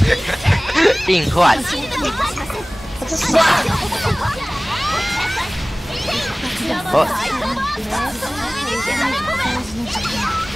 硬换。哦。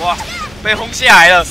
哇，被轰下来了！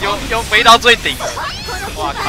又又飞到最顶！哇靠！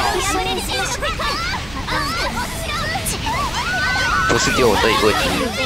不是丢我这一位，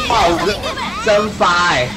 爆蒸发哎！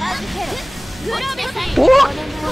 哇！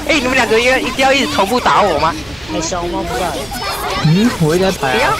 哎，你们两个要一定要一直同步打我吗？还小猫不在。嗯，我在排啊。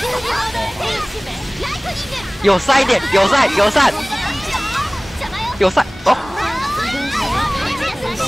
友善一点，有善，有善，有善哦！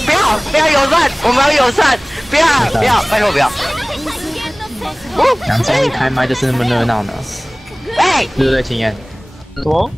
不要，不要有善，我们要有善，不要，不要，拜托不要。洋葱一开麦就是那么热闹呢，哎，对不对，青烟？什么？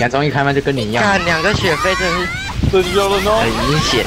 洋葱一开麦就跟你一样。看两个雪飞真是真叫人哦，很明显。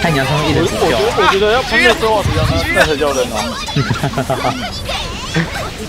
看洋葱一直我觉得我觉得要喷的说话比较那才叫人哦。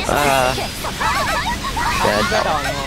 啊！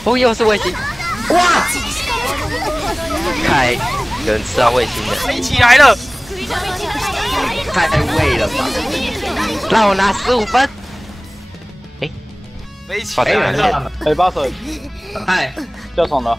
哦，又是卫星！哇！开，有人吃到卫星的，飞起来了！太喂了吧！让我拿十五分。哎，飞起来了！哎，八神，嗨，叫爽了。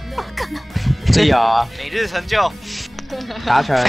这有啊！每日成就，达成。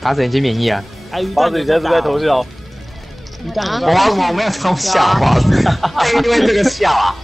达成已经免疫啊。八神现在是在偷笑。哇，我没有偷笑啊！因为这个笑啊。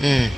嗯。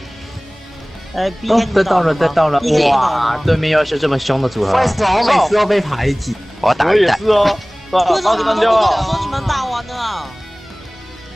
哎，得到了，得到了！哇，对面又是这么凶的组合。为什么每次都被排挤？我打我也是哦。八子单挑啊！说你们打完了。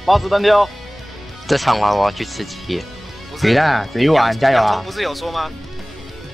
八子单挑。这场完我要去吃鸡业。别啦，子玉玩，加油啊！不是有说吗？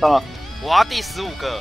啊。我要第十五个，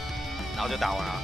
然后就打完了。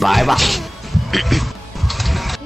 来吧。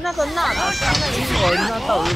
那个娜塔莎那英文那到底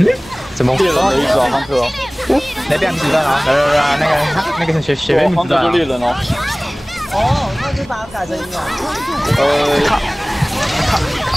怎么？猎人的意思啊，方克？来变子弹啊！来来来，那个那个雪雪人方克就猎人哦。哦，那就把它改成英文。呃，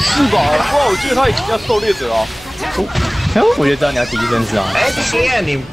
是吧？哇，我记得他以前叫狩猎者哦。我就知道你要第一分是啊。哎，星爷你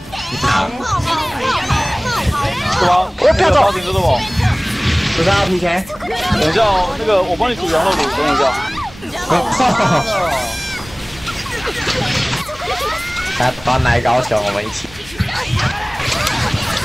拿。是吗？我不要走，停住不？不是要 PK？等一下哦，那个我帮你煮羊肉卤，等一下。来，端来高雄，我们一起。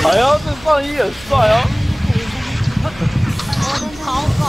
哎呀，这上衣很帅哦。好好。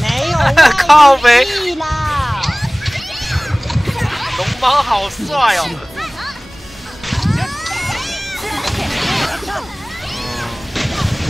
没有 靠呗。龙猫好帅哦！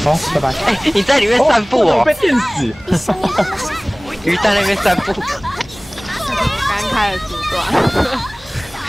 好，拜拜。哎，你在里面散步哦？被电死。鱼在那边散步。刚开了阻断。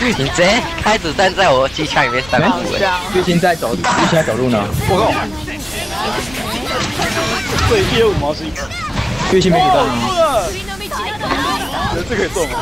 你直接开子弹在我机枪里面散步。玉鑫在走，玉鑫在走路呢。我靠！对，第二五毛是。玉鑫没子弹吗？这可以做吗？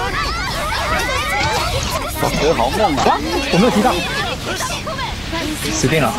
得好梦啊！我没有提到，死定了。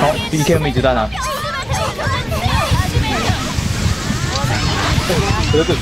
好，BK 没子弹啊！得得，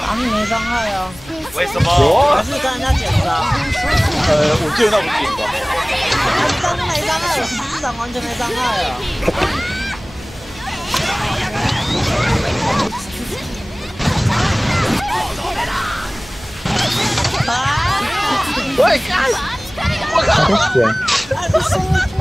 打你没伤害啊？为什么？还是跟人家减伤？呃，我记得那不紧吧？伤没伤害，我十场完全没伤害啊！喂，干！我靠！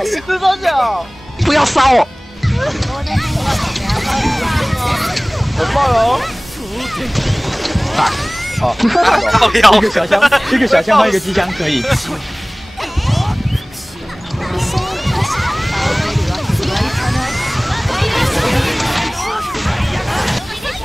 四双脚，不要烧我！很棒哦！好，一个小枪，一个小枪换一个机枪可以。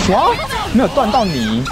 哇，没有断到你！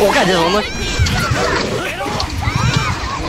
我感觉我们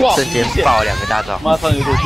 哇，瞬间爆两个大招，马上就过去。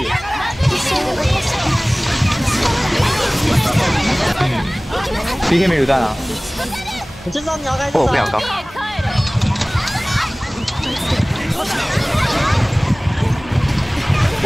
BK 没有弹啊！我就知道你要开始。哦，不想高。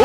哦！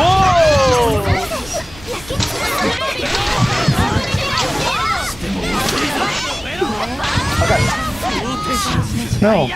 好看。No，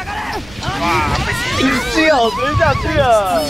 哇，被幸好蹲下去了。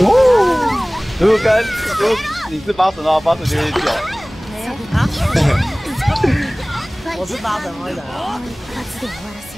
哦，如果刚如果你是八神的话，八神就会叫。我是八神会的。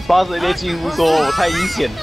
八神在惊呼说：“我太阴险了。”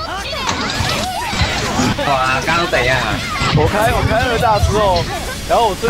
哇，刚刚怎样啊？我开我开二大之后，然后我是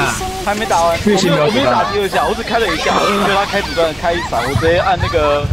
还没打完，我没有我没有打第二下，我只开了一下，因为他开子弹开一闪，我直接按那个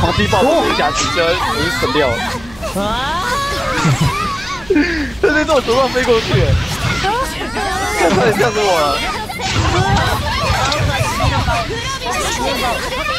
狂击爆头一下，直接我就死掉了。啊！他在从我头上飞过去，差点吓死我了。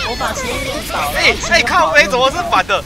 我把前面倒了。哎哎靠！哎，怎么是反的？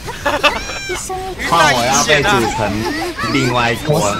换我要被组成另外一国。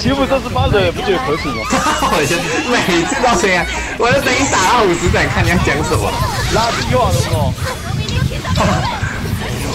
欺负这是八人，不觉得可耻吗？我就每次都这样，我就等你打到五十再看你要讲什么。垃圾话了哦！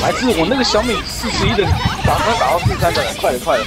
还是我那个小米四十一的，打算打到第三个，快了快了！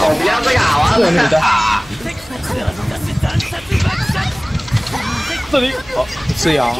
我不要这个，我要这个塔。这里哦，是呀。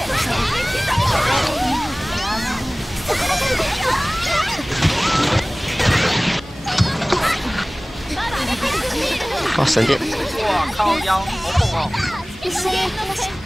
哦，神剑！哇靠腰，好猛哦！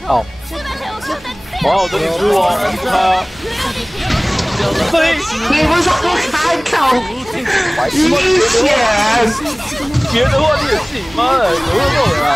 哦，哇，我这里你不是说不开口？阴险！别的话你也信？妈的，有没有这种人啊？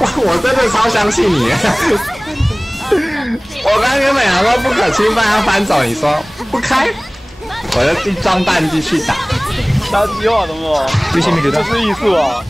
哇，我真的超相信你。我刚原本想说不可侵犯要翻走，你说不开，我就去装蛋继续打。垃圾话，懂不懂？最新没觉得这是艺术啊！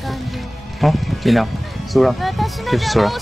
好，赢了，输了，就是输了。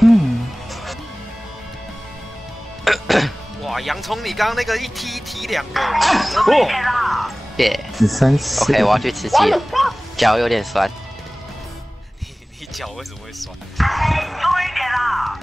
嗯。哇，洋葱，你刚刚那个一踢一踢两个，哦，耶，十三四。OK，我要去吃鸡了，脚有点酸。你你脚为什么会酸？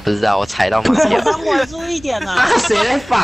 不知道，我踩到马脚。伤鬼注意点呐！谁在放？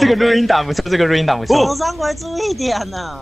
这个录音档不错，这个录音档不错。受伤鬼注意点呐！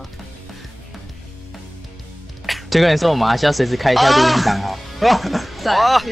就跟你说，我们还是要随时开一下录音档哦。哇，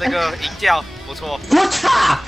这个音调不错。我操！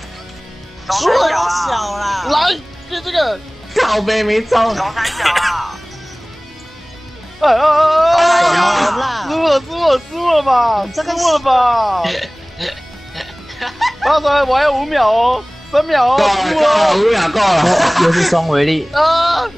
输了小啦！来，接这个，靠背没中。高三小啊！哎哎哎！小啦！输了，输了，输了吧！这个输了吧！大帅，我还有五秒哦，三秒哦，够了，输够了，了五秒够了。又是双维力，啊！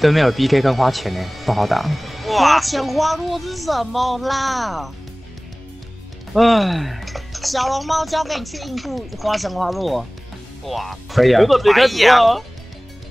对面有 BK 跟花钱呢，不好打。花哇，钱花落是什么啦？唉，小龙猫交给你去应付花钱花落。哇，可以啊有。种别开始啊！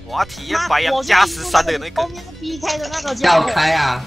我要体验白羊加十三的那个后。面是 BK 的那个要叫开啊！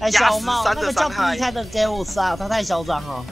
哎，小猫加13那个叫的伤害 PK 的给我杀，他太嚣张了。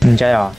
你加油啊！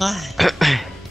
唉，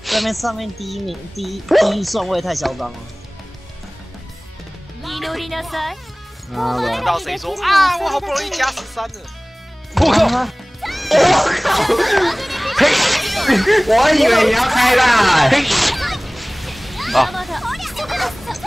这边上面第一名第一第一顺位太嚣张了。听到谁说啊，我好不容易加十三了。我靠！我靠！我以为你要开啦。嘿。啊！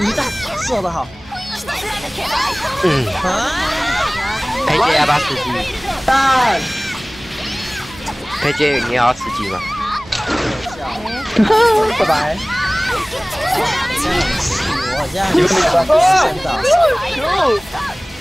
一蛋做的好。嗯。裴姐要不要吃鸡？蛋。裴姐，你要吃鸡吗？拜拜。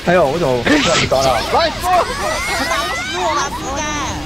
哎呦，我怎么被抓到？来，打不死我了，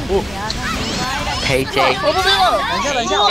不敢。裴姐。我不命了。等一下，等一下，我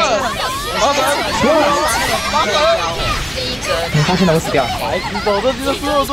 你发现了，我死掉。白痴走的这个狮子座。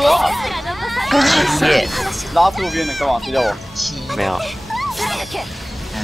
耶。拉错边的干嘛？谁叫我？没有。嗯，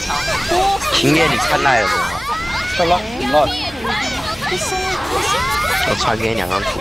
操！秦月，你看赖了吗？看了，怎么了？我传给你两张图。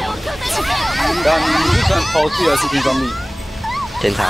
然后你是传抛弃还是平装币？检查。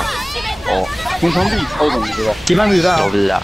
哦，平装币抽怎么知道？几万没有到？我不知道。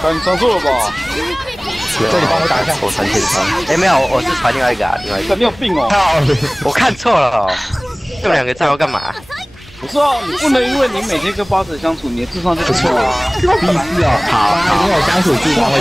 传传错了吧？这里帮我打一下。我传检查。哎，没有，我是传另外一个啊，另外一个。你有病哦！我看错了，这两个账要干嘛？不是啊，你不能因为你每天跟八子相处，你的智商就不错啊。必须啊！好，跟我相处智商会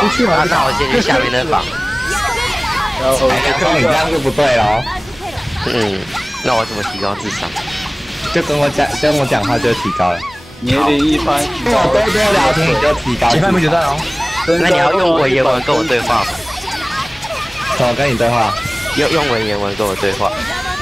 不去吗？那我先去下面的房。然后你这样就不对了。嗯，那我怎么提高智商？就跟我讲，跟我讲话就提高了。年龄一般，跟我多多聊天你就提高。几分没决断哦。那你要用文言文跟我对话。怎么跟你对话？用用文言文跟我对话。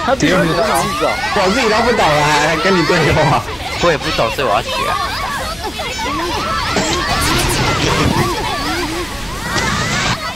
他只有你的意思哦，我自己都不懂了，还跟你队友啊，我也不懂，所以我要学。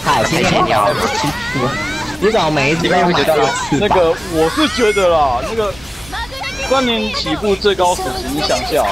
好，今天聊，你怎么每一集都会觉得那个，我是觉得啦，那个三年起步最高时期，你想笑。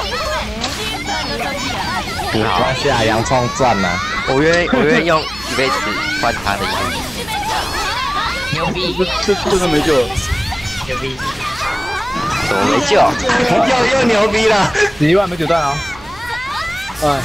你好，是啊，洋葱赚了，我愿我愿意用一辈子换他的衣牛逼，这这真的没救了。牛逼！怎么没救？又又牛逼了！十一万没九段啊！哎，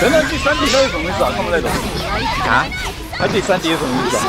等等，第三题那是什么意思啊？看不太懂。啊？他第三题是什么意思啊？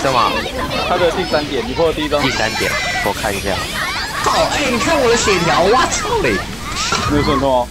什么？他的第三点，你破第一张。第三点，我看一下。好，哎，你看我的血条，我操嘞！没有算痛哦。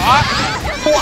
啊！哇！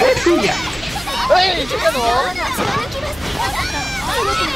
哎呀！哎，这个我。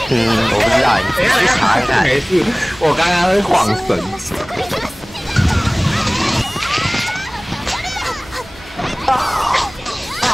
嗯，我不知道，你去查一下。没事，我刚刚晃神。啊啊啊！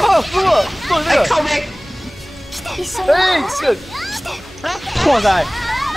啊，输了，做这个。靠边！哎，这，哇塞，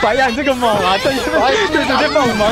白羊这个猛啊，这这直接猛吗？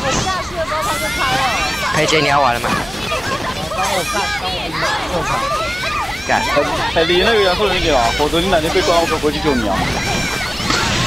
我下去的时候他就开了。裴姐，你要玩了吗？帮我干，帮我过场。干，哎，离那个杨树远一点啊，否则你哪天被关，我可不会去救你啊。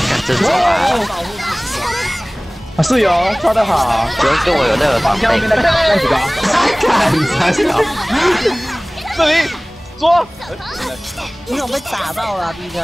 干，真爽啊！啊，室友抓得好，不用跟我有任何防备。干几个？干三小。这里抓。你怎么？被打到了，第一个？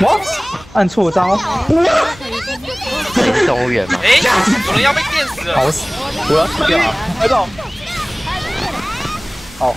我按错招。这是动物园吗？哎，有人要被电死了！好死！我要死掉！了。快走。好。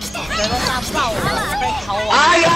谁都打不到我，被烤完。哎呀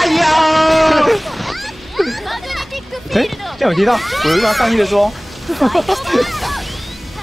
哎呀！哎，这样有听到？我有要上亿的说。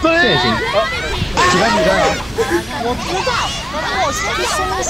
这也行。几番几番啊？我知道，我先先先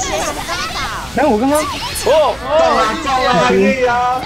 打？来，我刚刚。哦，中了中了，可以啊。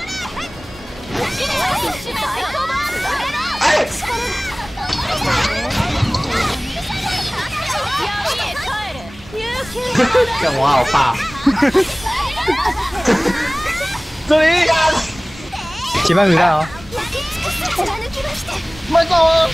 我好怕！这里，前面有人啊！慢走啊！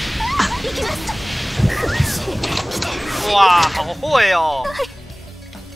哇，好会哦！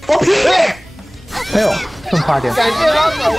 我屁！哎呦，更快点！感谢拉手。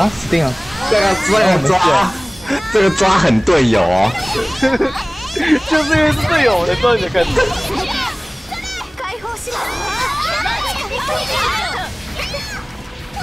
啊，死定了！这个这个抓，这个抓很队友哦。就是因为是队友，才抓你的跟。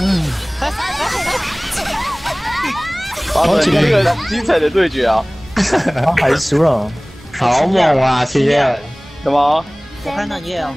嗯。发生那个精彩的对决啊！还是输了，好猛啊！谢谢什么？我看到你也有。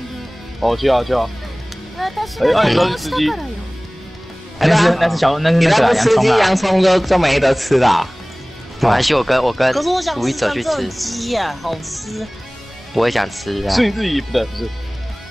哦，就要就要。哎，那你说是吃鸡？哎，那是那是小那是那个吃鸡洋葱就就没得吃了。没关系，我跟我跟吴一哲去吃鸡呀，好吃。我也想吃啊。是你自己不对不是？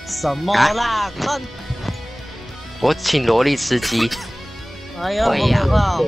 什么啦？看。我请萝莉吃鸡。哎呀，好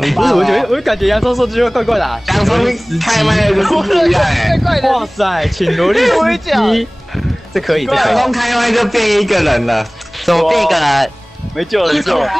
不是，我觉得我就感觉洋葱说这句话怪怪的。洋葱开麦的不一样哎。哇塞，请萝莉吃鸡，这可以。两公开麦就变一个人了，怎么变一个人？没救了，没救了。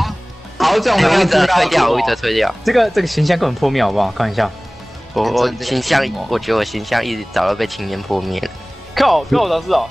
好久没有退掉，我一直退掉。这个这个形象根本破灭，好不好？开玩笑。我我形象，我觉得我形象一直早就被青年破灭了。靠，跟我同事哦。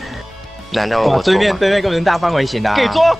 难道我对面对面根本是大范围型的？给抓！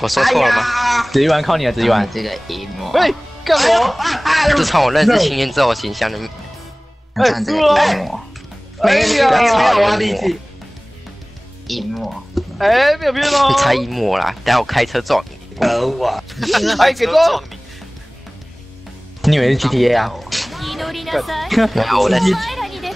我说错了吗？子怡丸靠你了，子怡丸。这个一幕。哎，干我！自从我认识青年之后，形象就哎输了。没有没有挖地基。一幕。哎，没有变吗？你才一幕啦！等下我开车撞你。可恶啊！哎，给撞！你以为是 GTA 啊？没有，我在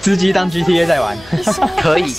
吃鸡当 GTA 在玩。可以。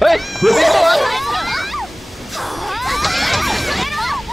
哎，别过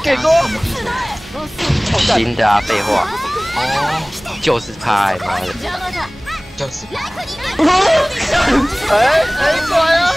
给多。新的啊，废话。就是他，妈的。哎哎，过来啊！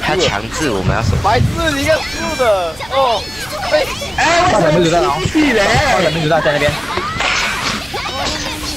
他强制我们要守。白痴，你个输的哦。哎哎，大妹子在哪？屁嘞！大妹子在在那边。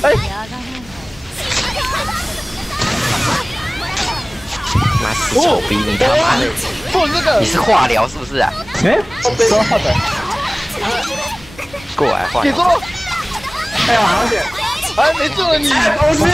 哎。妈死丑逼！你他妈的，你是化疗是不是啊？哎，说话的，过来化疗。哎呀，好险！哎，没中了你！不是，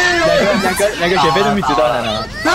两个两个血杯都没知道他呢。No！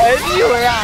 哎，你以为啊？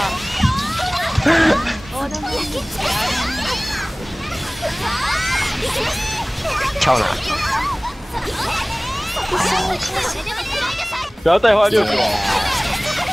跳了？不要带坏六个。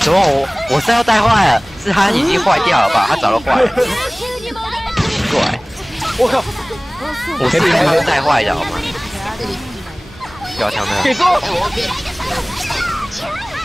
什么？我我是要带坏了，是他已经坏掉了吧？他早就坏了。过来！我靠！我是没有带坏的好吗？不要抢没有。给住！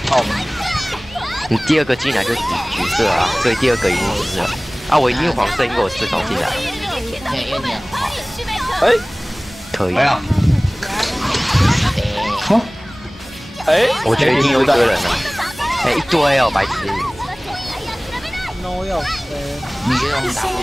好。你第二个进来就是橘色啊，所以第二个一定是了。啊，我一定黄色，因为我自动进来。哎，可以。好。哎，我觉得一定有一堆人了。哎，一堆哦，白痴！No 要飞，你觉得我们打不赢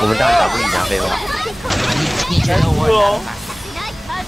我们当然打不赢啊，废话。你觉得我？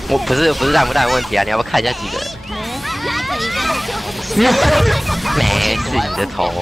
我不是不是打不打的问题啊，你要不要看一下几个人？没事你的头。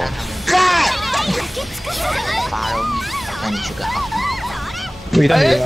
那你去干嘛？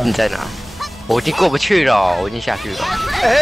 你在哪？我已经过不去了，我已经下去了。哎，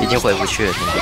已经回不去了，兄弟。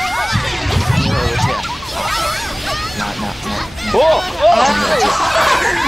哦哦！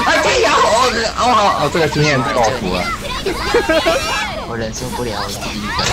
啊，这呀，哦哦哦，这个经验够足了。我忍受不了第一个。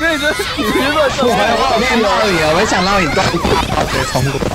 对对，你别乱说。我我练到你了，没想到你这么直接冲过来。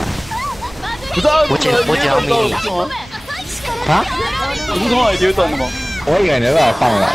不知道我捡我捡到迷你。啊？你不从哪里丢断的吗？我以为你把我放了。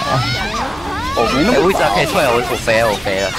哦，没那么。位置可以退了，我我飞了，我飞了。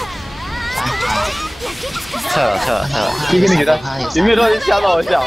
撤了撤了撤了！今天你觉得有没有突然吓到我一下？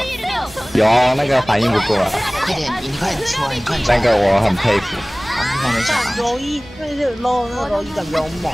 有那个反应不过来。快点，你快点出来，你快点。那个我很佩服。我没想到。罗伊，那个罗那个罗伊感觉好猛。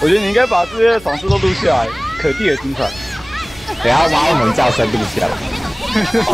我觉得你应该把这些场次都录下来，可地也精彩。等下把我们叫声录起来。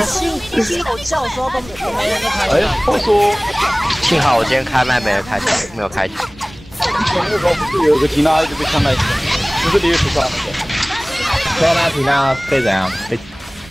幸幸好叫时候都没人开。哎，我说，幸好我今天开麦没人开台，没有开台。那个时候不是有个提拉一直被枪麦死，不是李月石上那个。说那提娜被怎样？被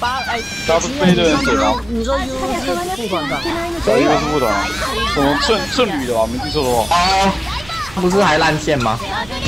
八哎，他不是被人水吗？你说 U 是副团长？对，一个是副团，我们顺顺旅的吧？没记错的话。啊，不是还烂线吗？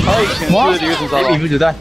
他以前是李月石上。比不子弹。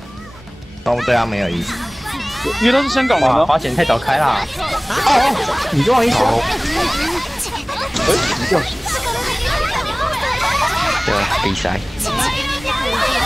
哦，对啊，没有意思。因为他是香港人啊。花钱太早开啦。哦，你这么一说。哎，你这样。对，比赛。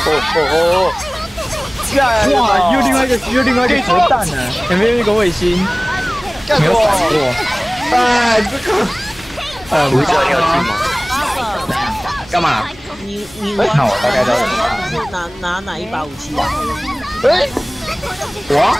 哦哦哦！哇，又另外一个，又另外一个核弹呢？有没有一个卫星？没有打过。哎，这个 呃，吴哲你有进吗？干嘛？你你那我大概知道你是拿拿哪一把武器啊？哎，我？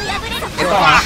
你干嘛？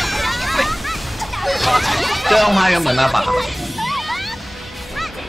就用他原本那把。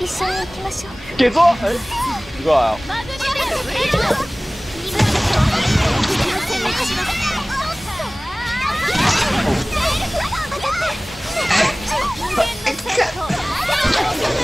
一緒に行きましょう给说，哎，奇怪啊，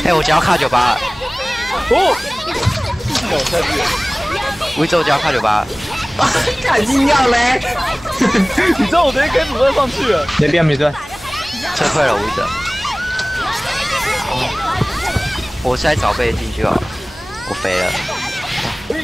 哎，我只要卡九八，哦，哦，下去，我只要卡九八，肯定要嘞！你知道我直接开主段上去？了，那边没对，撤退了，吴哲。我是在找背进去哦，我飞了。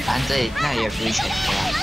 反正这那也不是全部啦，你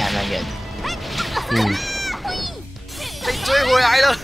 还蛮远。嗯，被追回来了。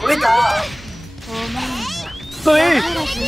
我跟你讲，对，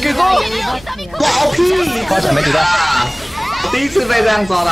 给说，好屁！没子弹，第一次被这样抓到。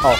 好，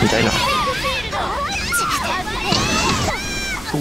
你在哪？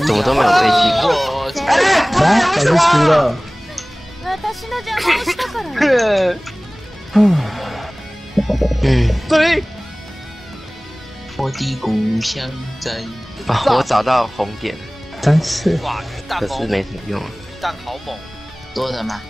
怎么都没有飞机？啊，感觉输了。私の邪魔をしたから嗯，嗯，对，我的故乡在。啊，我找到红点，真是。哇，鱼蛋可是猛，没什么用。鱼蛋好猛。多的吗？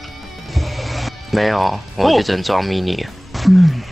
没有，我就只能装 mini 了。嗯。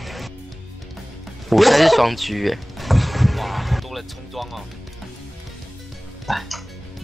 我才是双狙哎，哇，好多人冲装哦。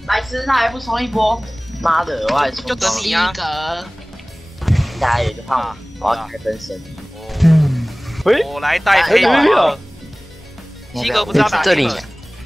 白痴，他还不冲一波？ 妈的，我还冲就等你啊！加油就胖，我要开分身。嗯。喂，我来带哎黑马。呀，西哥不知道打这里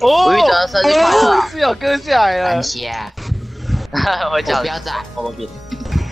哦，吴玉哲生日快乐！是要割下来了感，谢啊。我讲不要再，我们变，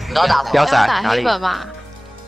你要打不要打在哪里？黑本嘛，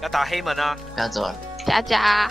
要打黑门啊！不要走了。佳佳，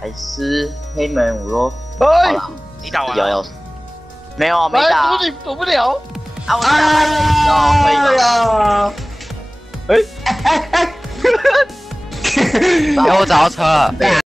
还是黑门，我说哎，你打完有了？有，没有没来，打躲你躲不了，啊，我打白哦，可以呀！哎，哎，我找到车了。